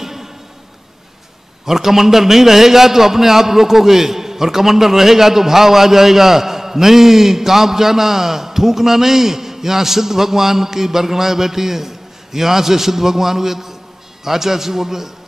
और कमंडल नहीं रहेगा तो अपने आप रोकोगे, और कमंडल रहेगा तो भाव आ जाएगा। नहीं, काँप जाना, थूकना नहीं। यहाँ सिद्ध भगवान की बरगणाएँ बैठी है। यहाँ से सिद्ध भगवान हुए थे। आचार्य से बोल रहे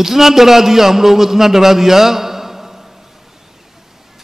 इतना डरा दिया हम लोगों को इतना डरा दिया।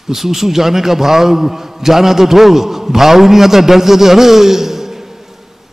तो सूसू जाने का भाव, जाना तो ठोक भाव ही नहीं आता, डरते थे, अरे,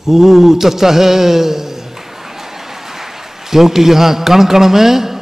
हो, तत्ता है। क्योंकि यहाँ कण कण में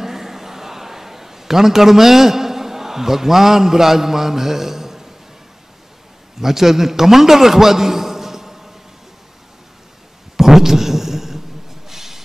कण कण में भगवान विराजमान है। ने कमंडल रखवा दिए। पवित्र है।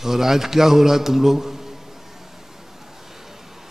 और आज क्या हो रहा है तुम लोग?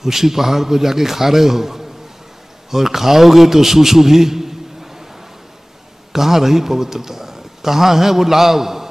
उसी पहाड़ पर जाके खा रहे हो। और खाओगे तो सूसू भी। कहाँ रही पवित्रता? कहाँ है वो लाभ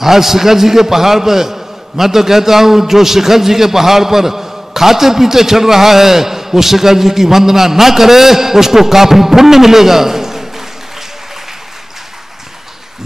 आज शिखर जी के पहाड़ पर मैं तो कहता हूँ, जो शिखर जी के पहाड़ पर खाते पीते चढ़ रहा है, वो शिखर जी की वंदना ना करे, उसको काफ़ी पुण्य मिलेगा।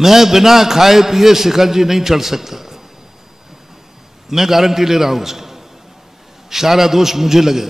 मैं बिना खाए पिए शिखर जी नहीं चढ़ सकता। मैं गारंटी ले रहा हूँ उसकी। सारा दोष मुझे लगे।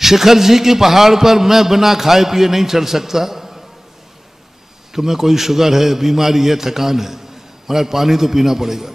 शिखर जी की पहाड़ पर मैं बिना खाए पिए नहीं चढ़ सकता। तुम्हें कोई शुगर है, बीमारी है, थकान है हमारा पानी तो पीना पड़ेगा।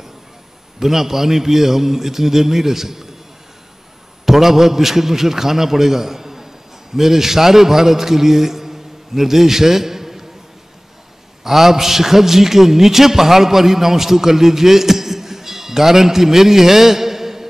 बिना पानी पिए हम इतनी देर नहीं रह सकते। थोड़ा बहुत बिस्किट बिस्किट खाना पड़ेगा। मेरे सारे भारत के लिए निर्देश है, आप शिखर जी के नीचे पहाड़ पर ही नमस्तु कर लीजिए। गारंटी मेरी है,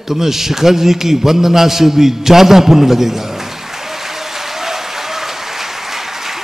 तुम्हें शिखर जी की वंदना से भी ज़्यादा पुण्य लगेगा।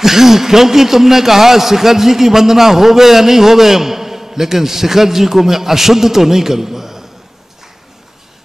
क्योंकि तुमने कहा शिखर जी की वंदना होवे या नहीं होवे लेकिन शिखर जी को मैं अशुद्ध तो नहीं करूँगा।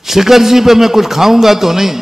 शिखर जी पे मैं कुछ खाऊँगा तो नहीं।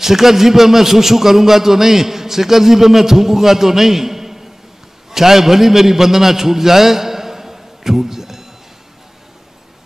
शिखर जी पे मैं सुसु करूँगा तो नहीं। शिखर जी पे मैं थूकूँगा तो नहीं। चाहे भली मेरी वंदना छूट जाए छूट जाए।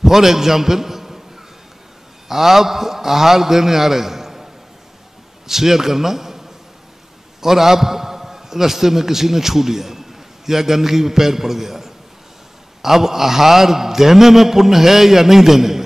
फॉर एग्ज़ाम्पल आप आहार देने आ रहे हैं शेयर करना, और आप रास्ते में किसी ने छू लिया, या गंदगी में पैर पड़ गया। अब आहार देने में पुण्य है या नहीं देने में?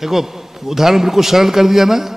देखो, उदाहरण बिल्कुल सरल कर दिया ना?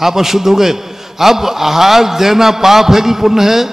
आप अशुद्ध हो गए। अब आहार देना पाप है कि पुण्य है?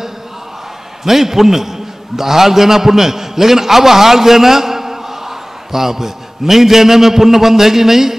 नहीं, पुण्य। आहार देना पुण्य है। लेकिन अब आहार देना पाप है। नहीं देने में पुण्य बंद है कि नहीं?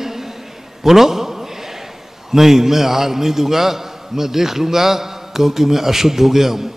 बोलो। नहीं, मैं आहार नहीं दूँगा, मैं देख लूँगा, क्योंकि मैं अशुद्ध हो गया हूँ।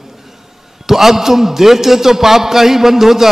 तो अब तुम देते तो पाप का ही बंद होता।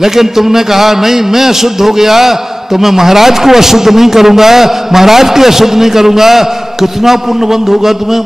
लेकिन तुमने कहा, नहीं, मैं अशुद्ध हो गया तो मैं महाराज को अशुद्ध नहीं करूँगा, महाराज की अशुद्ध नहीं करूँगा। कितना पुण्य बंद होगा तुम्हें?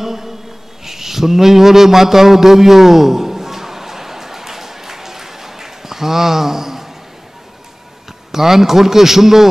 सुन रही हो रे माताओं, देवियों? हाँ। कान खोल के सुन लो।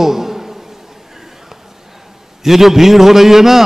ये जो भीड़ हो रही है ना,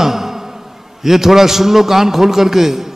ये थोड़ा सुन लो कान खोल करके।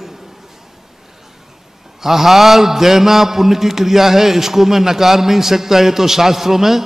आहार देना पुण्य की क्रिया है, इसको मैं नकार नहीं सकता, ये तो शास्त्रों में।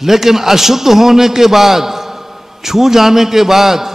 लेकिन अशुद्ध होने के बाद, छू जाने के बाद,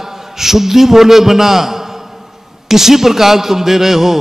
शुद्धि बोले बिना किसी प्रकार तुम दे रहे हो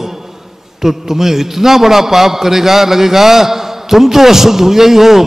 तो तुम्हें इतना बड़ा पाप करेगा, लगेगा, तुम तो अशुद्ध हुए ही हो।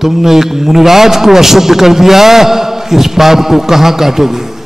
तुमने एक मुनिराज को अशुद्ध कर दिया, इस पाप को कहाँ काटोगे?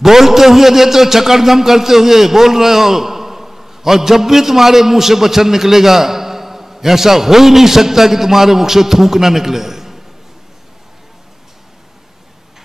बोलते हुए देते हो चकड़दम करते हुए बोल रहे हो। और जब भी तुम्हारे मुँह से वचन निकलेगा, ऐसा हो ही नहीं सकता कि तुम्हारे मुख से थूक ना निकले।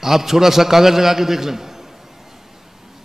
आप थोड़ा सा कागज़ लगा के देख लेना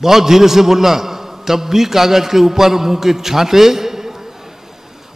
बहुत धीरे से बोलना, तब भी कागज़ के ऊपर मुँह के छांटे,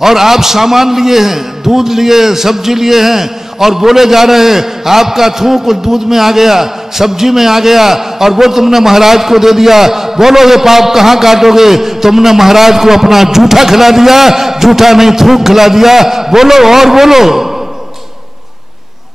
और आप सामान लिए हैं, दूध लिए हैं, सब्ज़ी लिए हैं और बोले जा रहे हैं, आपका थूक दूध में आ गया, सब्ज़ी में आ गया, और वो तुमने महाराज को दे दिया। बोलो, ये पाप कहाँ काटोगे? तुमने महाराज को अपना जूठा खिला दिया, जूठा नहीं, थूक खिला दिया। बोलो, और बोलो।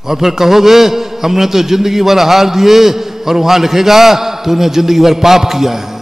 और फिर कहोगे, हमने तो ज़िंदगी भर हार दिए, और वहाँ लिखेगा, तूने ज़िंदगी भर पाप किया है।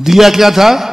दिया क्या था?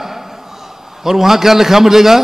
और वहाँ क्या लिखा मिलेगा?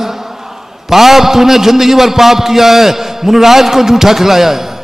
पाप तूने ज़िंदगी भर पाप किया है, मुनराज को जूठा खिलाया है।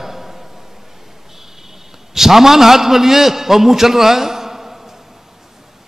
सामान हाथ में लिए और मुँह चल रहा है।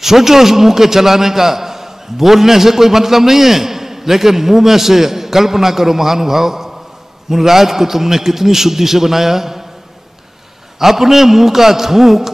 सोचो उस मुँह के चलाने का। बोलने से कोई मतलब नहीं है, लेकिन मुँह में से कल्पना करो महानुभाव, मुनराज को तुमने कितनी शुद्धि से बनाया। अपने मुँह का थूक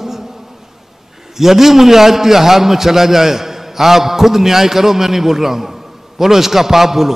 यदि मुनिराज के आहार में चला जाए, आप खुद न्याय करो, मैं नहीं बोल रहा हूँ। बोलो, इसका पाप बोलो।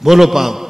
बोलो पाप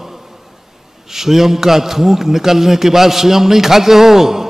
स्वयं का थूक निकलने के बाद स्वयं नहीं खाते हो?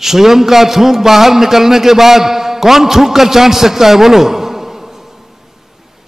स्वयं का थूक बाहर निकलने के बाद कौन थूक कर चाट सकता है? बोलो।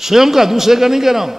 स्वयं का, दूसरे का नहीं कह रहा हूँ।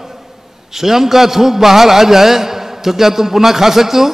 स्वयं का थूक बाहर आ जाए तो क्या तुम पुनः खा सकते हो?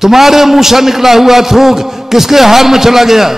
तुम्हारे मुँह से निकला हुआ थूक किसके हार में चला गया?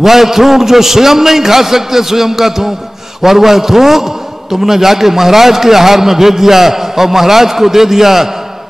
वह थूक जो स्वयं नहीं खा सकते स्वयं का थूक। और वह थूक तुमने जाके महाराज के आहार में भेज दिया और महाराज को दे दिया,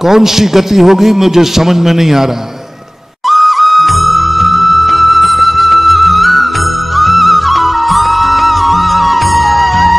कौन सी गति होगी मुझे समझ में नहीं आ रहा।